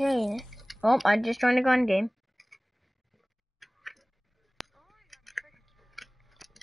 Okay. Oh, I just joined a gun game.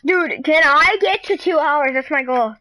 Dude, can I get to two hours? That's my goal.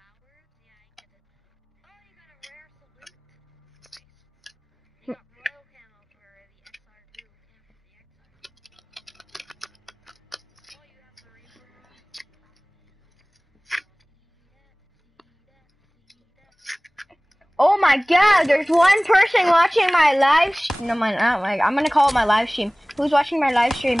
Oh my god, there's one person watching my live No, my, not my, I'm gonna call it my live stream. Who's watching my live stream?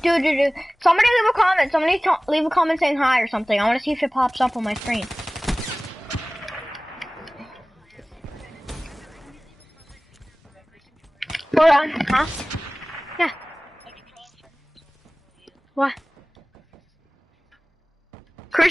Dude, dude, dude. Somebody leave a comment. Somebody leave a comment saying hi or something. I want to see if it pops up on my screen. Hold on. Huh? Yeah. What?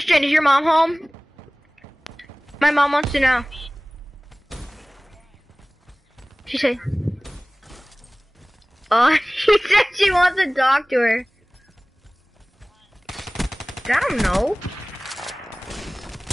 Christian, is your mom home? My mom wants to know. She said. Oh, she said she wants to talk to her. I don't know.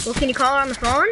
Well, can you call her on the phone?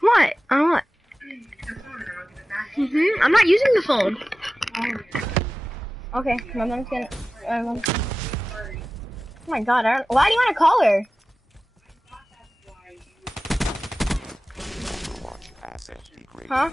What? On what? hmm I'm not using the phone. Okay, my mom's gonna. Oh my god! I don't, why do you want to call her? Huh?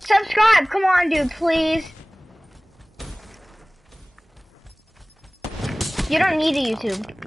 Subscribe! Come on, dude, please. You don't need a YouTube.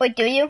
Wait, do you?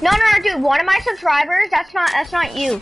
No, no, no, dude. One of my subscribers. That's not. That's not you.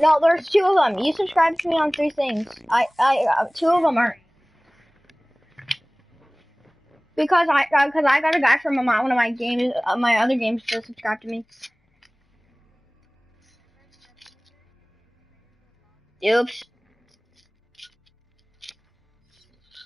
No, there's two of them. You subscribe to me on three things. I, I, uh, two of them aren't. Because I, because I got a guy from my, one of my games, uh, my other games to subscribe to me. Oops.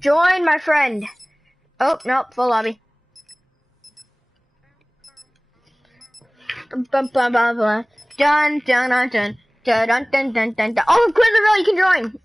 Join my friend. Oh, nope, full lobby. Bum. Dun, dun, dun, dun. Dun, dun, dun, dun, dun, dun. Oh, Quizerville, you can join.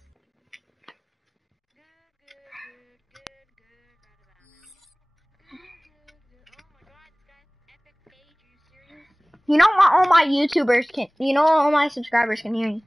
You know, my, all my YouTubers can, you know, all my subscribers can hear you.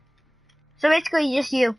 So basically, just you.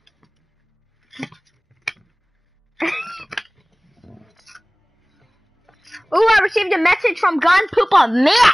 Ooh, I received a message from Gun Poopa Matt.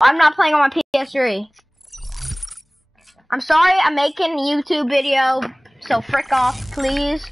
I'm not playing on my PS3. I'm sorry, I'm making YouTube video, so frick off, please.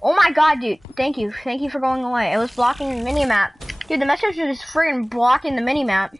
Oh my god, dude. Thank you. Thank you for going away. It was blocking the minimap. Dude, the message is friggin' blocking the minimap.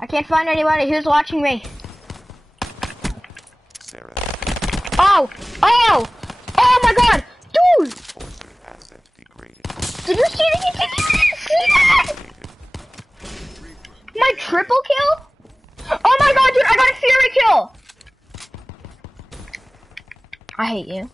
I can't find anybody who's watching me. Oh! Oh! Oh my god! Dude! Forcer asset degraded. Did you see that? Did you see that? My triple kill? Oh my god, dude, I got a fury kill! I hate you.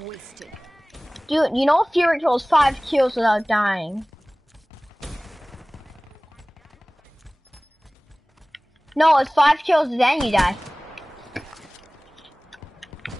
Wasted. Dude, you know fury kills five kills without dying. No, it's five kills, then you die.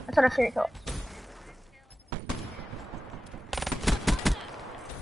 That's what I figured kill.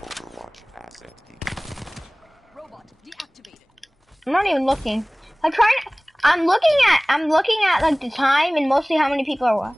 Overwatch asset degraded. Robot deactivated. I'm not even looking. I'm trying. I'm looking at. I'm looking at like the time and mostly how many people are. wa-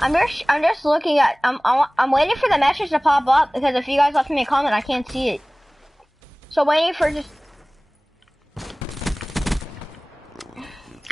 I'm just. I'm just looking at. I'm. I'm, I'm waiting for the message to pop up because if you guys left me a comment, I can't see it. So waiting for just.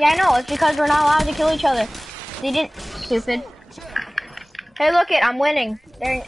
Yeah, I know. It's because we're not allowed to kill each other. They didn't. Stupid. Hey, look it. I'm winning. There.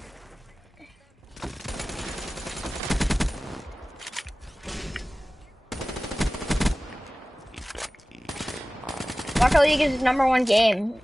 Rocket League is his number one game.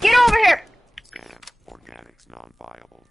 Get over here! Scan. Organics non-viable.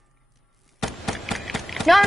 No,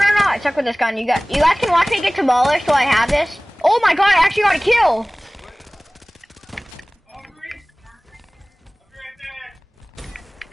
no, no! I suck with this gun. You got, you guys can watch me get to baller, so I have this. Oh my god! I actually got a kill.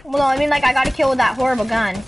Well, no, I mean like I got a kill with that horrible gun.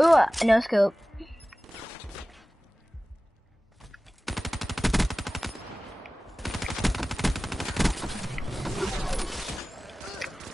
Ooh, uh, no scope.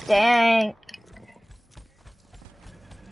Dang.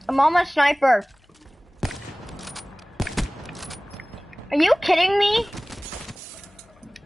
I'm on my sniper. Are you kidding me?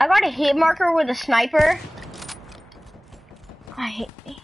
I got a hit marker with a sniper. I hate me.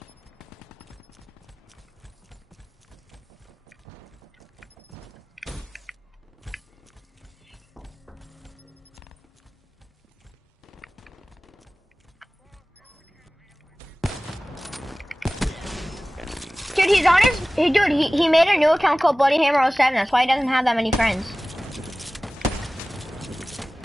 Dude, he's on his. He, dude, he, he made a new account called Bloody Hammer 07. That's why he doesn't have that many friends.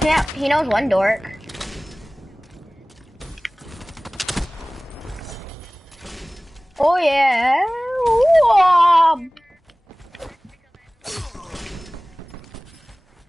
Yeah, he knows one dork. Oh yeah.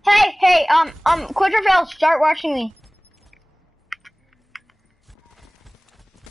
Hey, hey, um, um, Quadrophil, start watching me.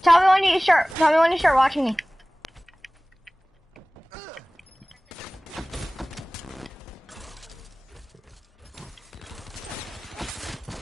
Tell me when you start. Tell me when you start watching me.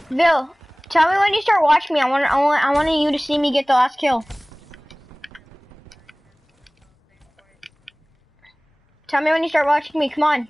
Bill, tell me when you start watching me. I want, I want, I want you to see me get the last kill. Tell me when you start watching me. Come on.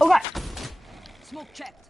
Oh god. Smoke checked.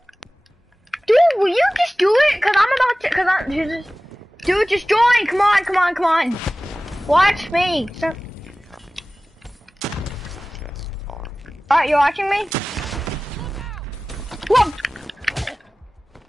Dude, will you just do it? Cause I'm about to, cause I'm, just, dude, just join. Come on, come on, come on. Watch me. Alright, you're watching me? Whoa!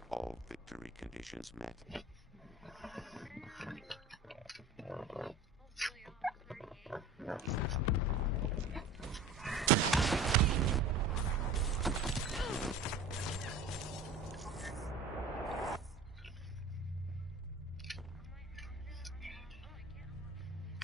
All victory conditions met.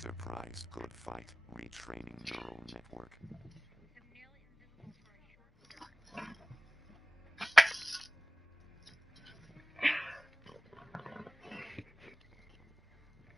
Surprise, good fight, retraining neural network.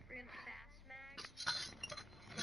Real fast mag. Hmm.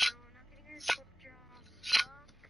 No, not getting her quick draw. Fuck.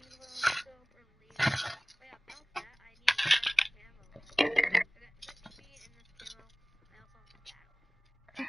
Elo, soap, or laser. Oh yeah, about that, I need to have camo. I got six speed in this camo. I also have battle. So,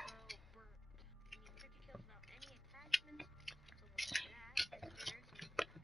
we're, I mean, 50 kills without any attachments. So we'll do that. And there's, oh god,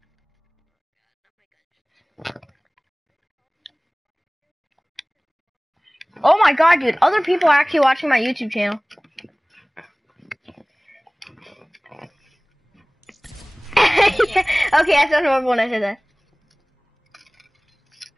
not my gun. Oh my god, dude. Other people are actually watching my YouTube channel. okay, I sounded horrible when I said that.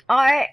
Alright.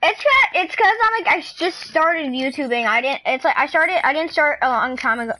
It's it's cause I'm like I just started YouTubing. I didn't. It's like I started. I didn't start uh, a long time ago.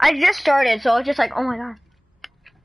I just started, so it's just like, oh my god.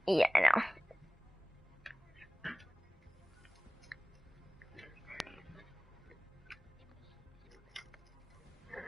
Yeah, I know.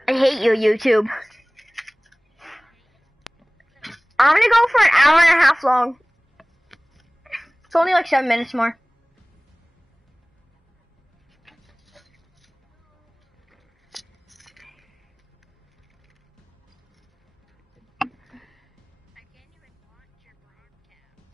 I hate you, YouTube. I'm gonna go for an hour and a half long. It's only like seven minutes more.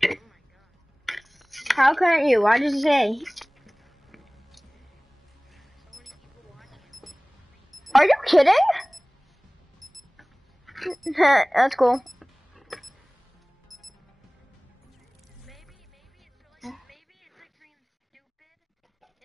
Can't. How couldn't you? Why did you say? So many people watching. Are you kidding? That's cool.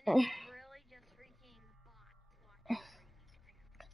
Uh,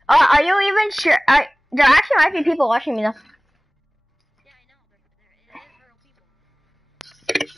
are you even sure? I, there actually might be people watching me people.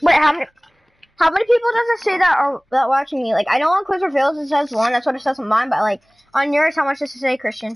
Wait, how many? How many people does it say that are that watching me? Like, I know on Quiz Reveals it says one. That's what it says on mine. But like on yours, how much does it say, Christian? I,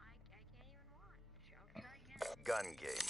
I can't even watch. I'll try again. Gun game.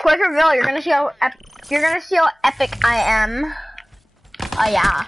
Quiz Reveal, you're gonna see how ep- you're gonna see how epic I am. Oh yeah.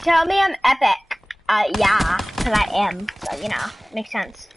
Tell me I'm epic. Uh, yeah, cause I am. So you know, makes sense.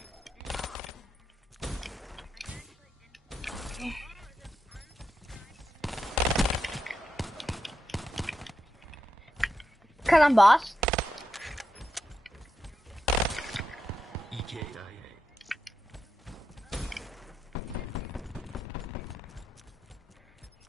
Cause I'm boss.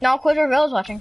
No, Quiz Reveal is watching.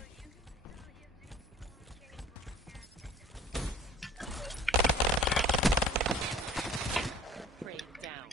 Down.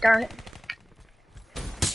Darn it.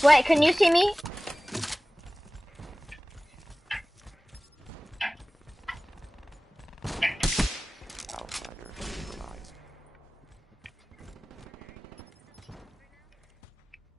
Wait, can you see me?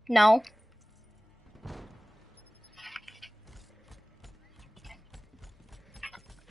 No.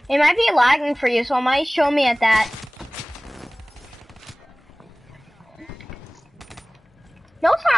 It might be lagging for you, so it might show me at that.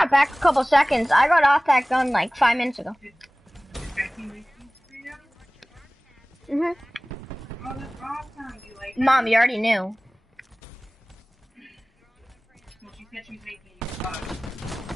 Not back a couple seconds. I got off that gun like five minutes ago. Mhm. Mom, you already knew.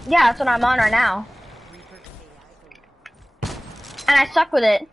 Yeah, that's what I'm on right now. And I suck with it.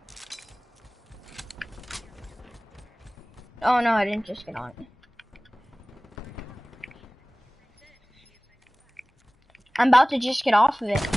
Oh no, I didn't just get on. I'm about to just get off of it.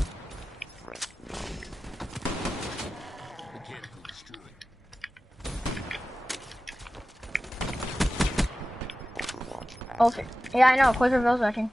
Oh, yeah, I know. Quizerville's watching.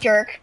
Jerk.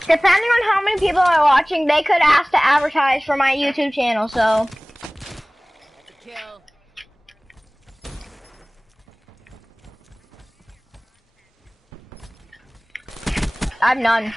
Depending on how many people are watching, they could ask to advertise for my YouTube channel, so. That's a kill. I've none.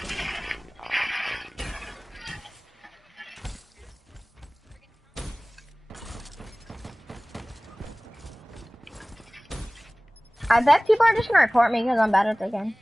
I bet people are just gonna report me because I'm bad at the game.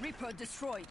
Reaper destroyed.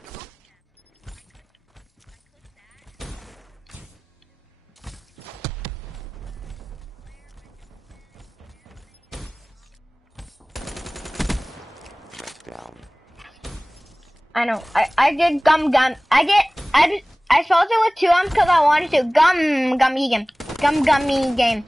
I know. I, I did gum gum. I did. I did, I spelled it with two M's because I wanted to. Gum gummy game. Gum gummy game.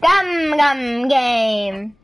Gum gum game.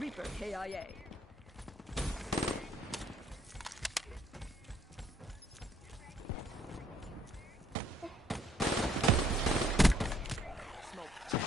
Reaper KIA. Smoke.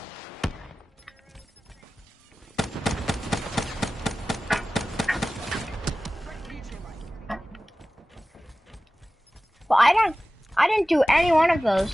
well, I don't. I didn't do any one of those.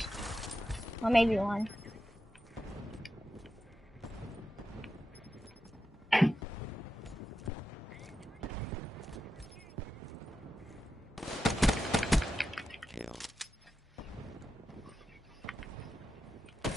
Well, maybe one.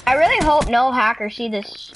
I really hope no hackers see this.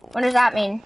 What does that mean?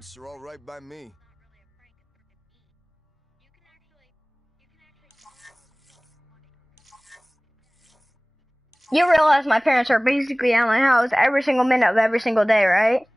Are all right by me. You realize my parents are basically at my house every single minute of every single day, right?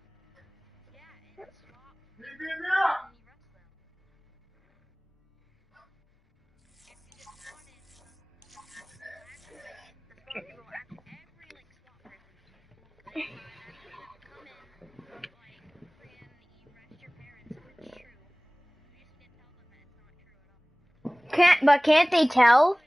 But can't they tell?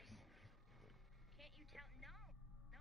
Can't you tell? No, no.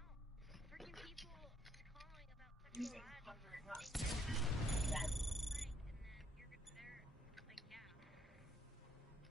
Freaking people calling about sexual harassment. They get prank, and then you're gonna- they're like, yeah.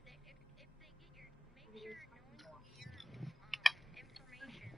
They, if, if they get your, make sure no one can get your um, information.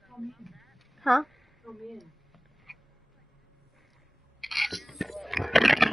So about that. Huh?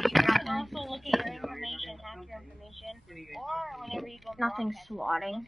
You can also look at your information, hack your information, or whenever you go Nothing swatting.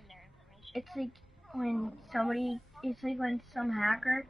It's like when somebody, it's like when some hacker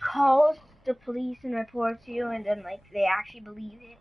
calls the police and reports you, and then like they actually believe it,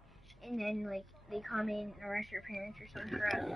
and then like they come in and arrest your parents or some crap.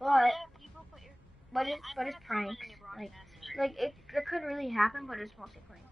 But but it's but it's pranks. Like like it, it could really happen, but it's mostly pranks.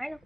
I know.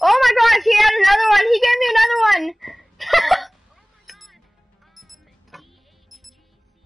Oh my gosh, he had another one. He gave me another one. Oh my god. Um, D-H-G-C-H-C-X-H-G-C-T.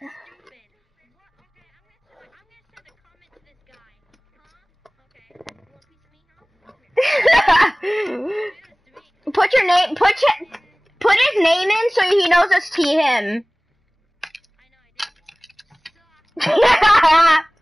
Stupid. What? Okay, I'm gonna, I'm gonna send a comment to this guy. Huh? Okay. You want a piece of me, huh? Come here. Give this to me. put your name. Put ch- put his name in so he knows it's T him.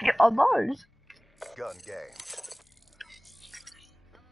I know I did. Suck. oh balls. Gun game.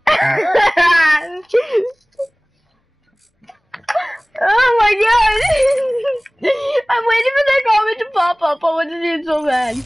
oh my god! I'm waiting for that comment to pop up. I want to see it so bad.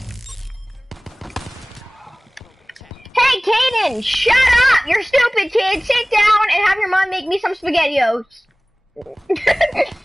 Hey, Kaden, shut up! You're stupid, kid. Sit down and have your mom make me some spaghettios.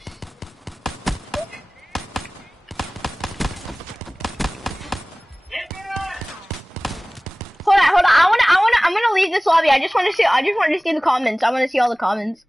hold on, hold on. I wanna, I wanna, I'm gonna leave this lobby. I just want to see, I just want to see the comments. I want to see all the comments.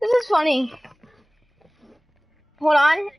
This is funny. Hold on. I'm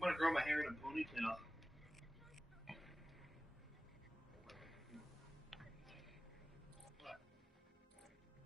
gonna grow my hair in a ponytail.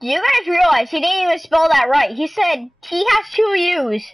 You guys realize he didn't even spell that right? He said he has two U's.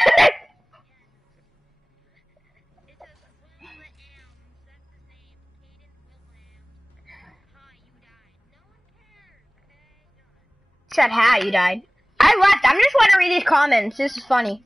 Said how you died. I left. I'm just want to read these comments. This is funny.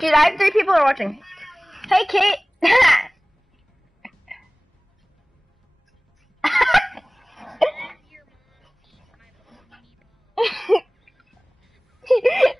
Dude, I have three people are watching. Hey, Kate.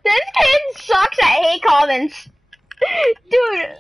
This kid sucks at hate comments. Dude.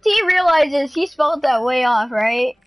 He realizes he spelled that way off, right?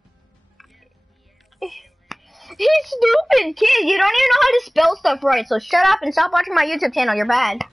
He's stupid kid. You don't even know how to spell stuff right. So shut up and stop watching my YouTube channel. You're bad.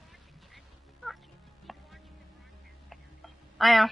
I know.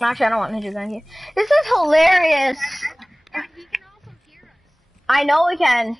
Actually, I don't want to do that here. This is hilarious. He can also hear us. I know we can.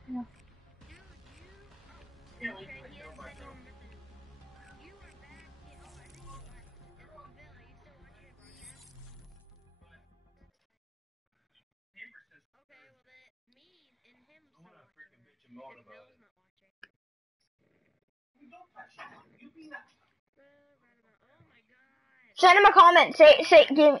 Send him a comment. Say, say, give me.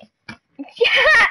Yeah.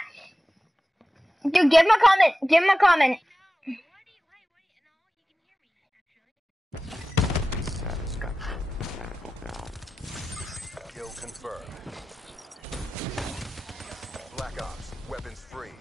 Dude, give him a comment. Give him a comment. No, what do you? Wait, what do you? No, he can hear me actually. Satisfaction. Mechanical down. Kill confirmed. Black Ops. Weapons free.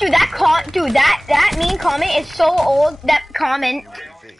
Dude, that con, dude, that that mean comment is so old. That comment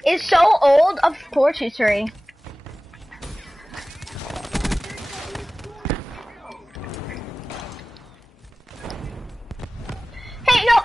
is so old. Of course, it's free.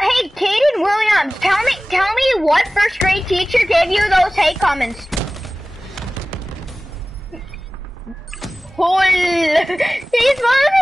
Hey, Kaden Williams, tell me, tell me what first grade teacher gave you those hate comments? Hol. He's funny,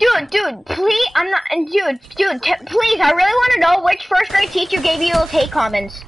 Dude, dude, please, I'm not, dude, dude, please, I really want to know which first grade teacher gave you those hate comments.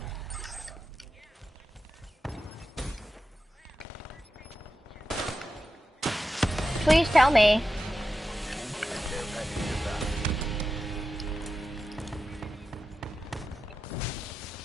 Please tell me.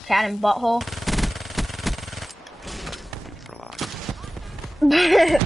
Cat and butthole.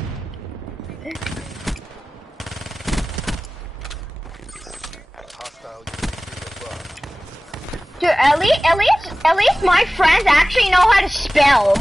Dude, at least, at least, at least my friends actually know how to spell.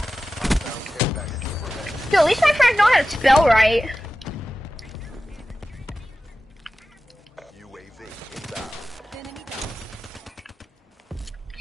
Dude, at least my friends know how to spell right.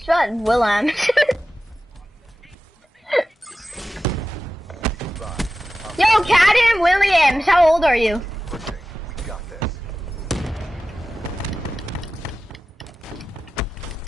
Down. Spell it Willem. Advised. Yo, Cadden Williams, how old are you? Pushing. We got this.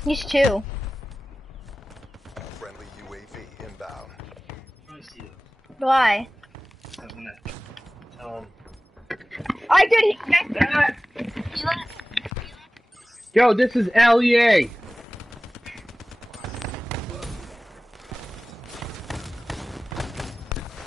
He's two. Friendly UAV inbound. Let me see it. Why? I'm gonna. I did. Yo, this is LEA.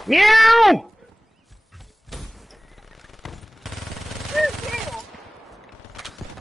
Meow!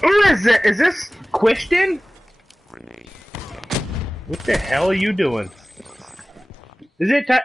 Who is it? Is this Question? What the hell are you doing? Is it time?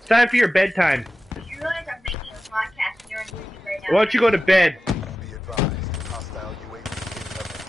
It's time for your bedtime. You realize I'm making a podcast and you're on YouTube right Why don't you go to bed? Be advised. Hostile UAV incoming.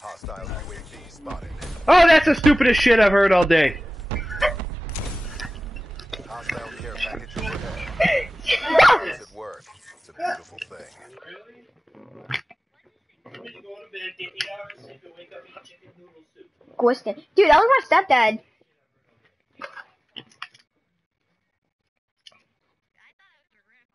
Hostile UAV spotted. Oh, that's the stupidest shit I've heard all day. Hostile care package overhead. Does it work? It's a beautiful thing. When you go to bed, get eight hours sleep, and wake up eat chicken noodle soup. Gwiston. Dude, that was my stepdad.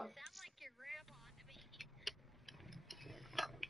Sound like your grandpa to me.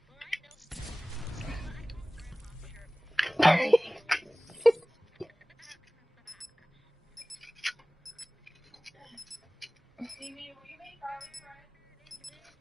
Well, I know. I know grandpa, sure.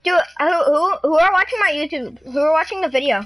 Dude, who, who who are watching my YouTube? Who are watching the video?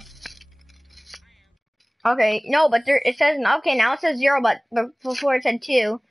Okay, no, but there it says okay now it says zero, but, but before it said two.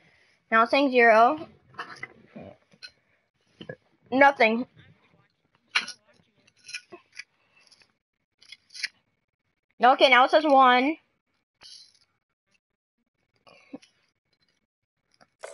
Now it's saying zero. Nothing. Okay, now it says one.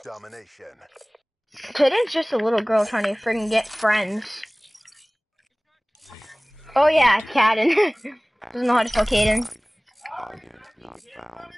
Domination. Caden's just a little girl trying to freaking get friends. Oh yeah, Caden. Doesn't know how to spell Caden. Target not found.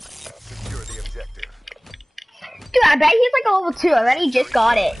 Secure the objective. Dude, I bet he's like a level two. I bet he just got it.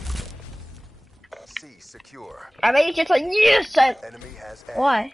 C secure. I bet he's just like, yes! I... Enemy has A. What?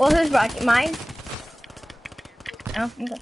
Well, who's rocket? Mine? Oh, okay.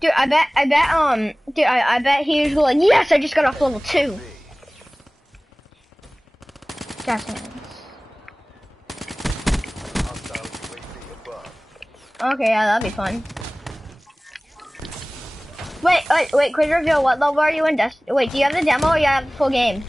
Dude, I bet, I bet, um, dude, I, I bet he's like, yes, I just got off level two. B. Gas hands. Hostile UAV above. Okay, yeah, that'd be fun. Wait, wait, wait, quick reveal, what level are you in Dest- Wait, do you have the demo or you have the full game?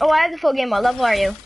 Oh, I have the full game, what level are you?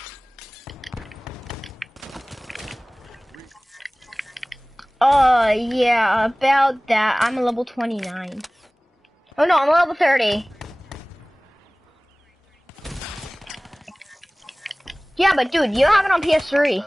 Oh, yeah, about that. I'm a level 29. Oh no, I'm a level 30. Yeah, but dude, you have it on PS3.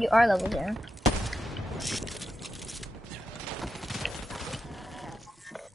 You are level zero.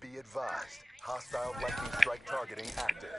Be advised. Hostile lightning strike targeting active.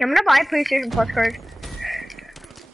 I'm gonna buy a PlayStation Plus card.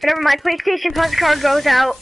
Whenever my PlayStation Plus card goes out.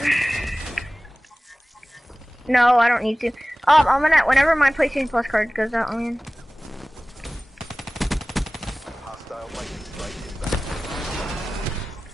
No, I don't need to. Um, I'm gonna whenever my PlayStation Plus card goes out, I'm gonna. Hostile lightning strike inbound.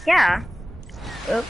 Yeah. Oops.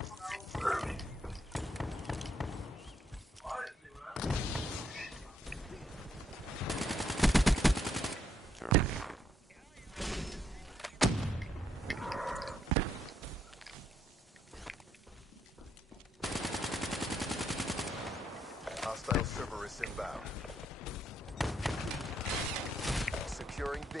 Securing B.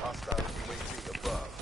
Hostile UAV above.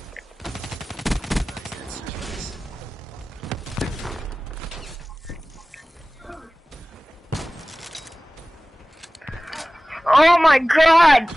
Oh my god!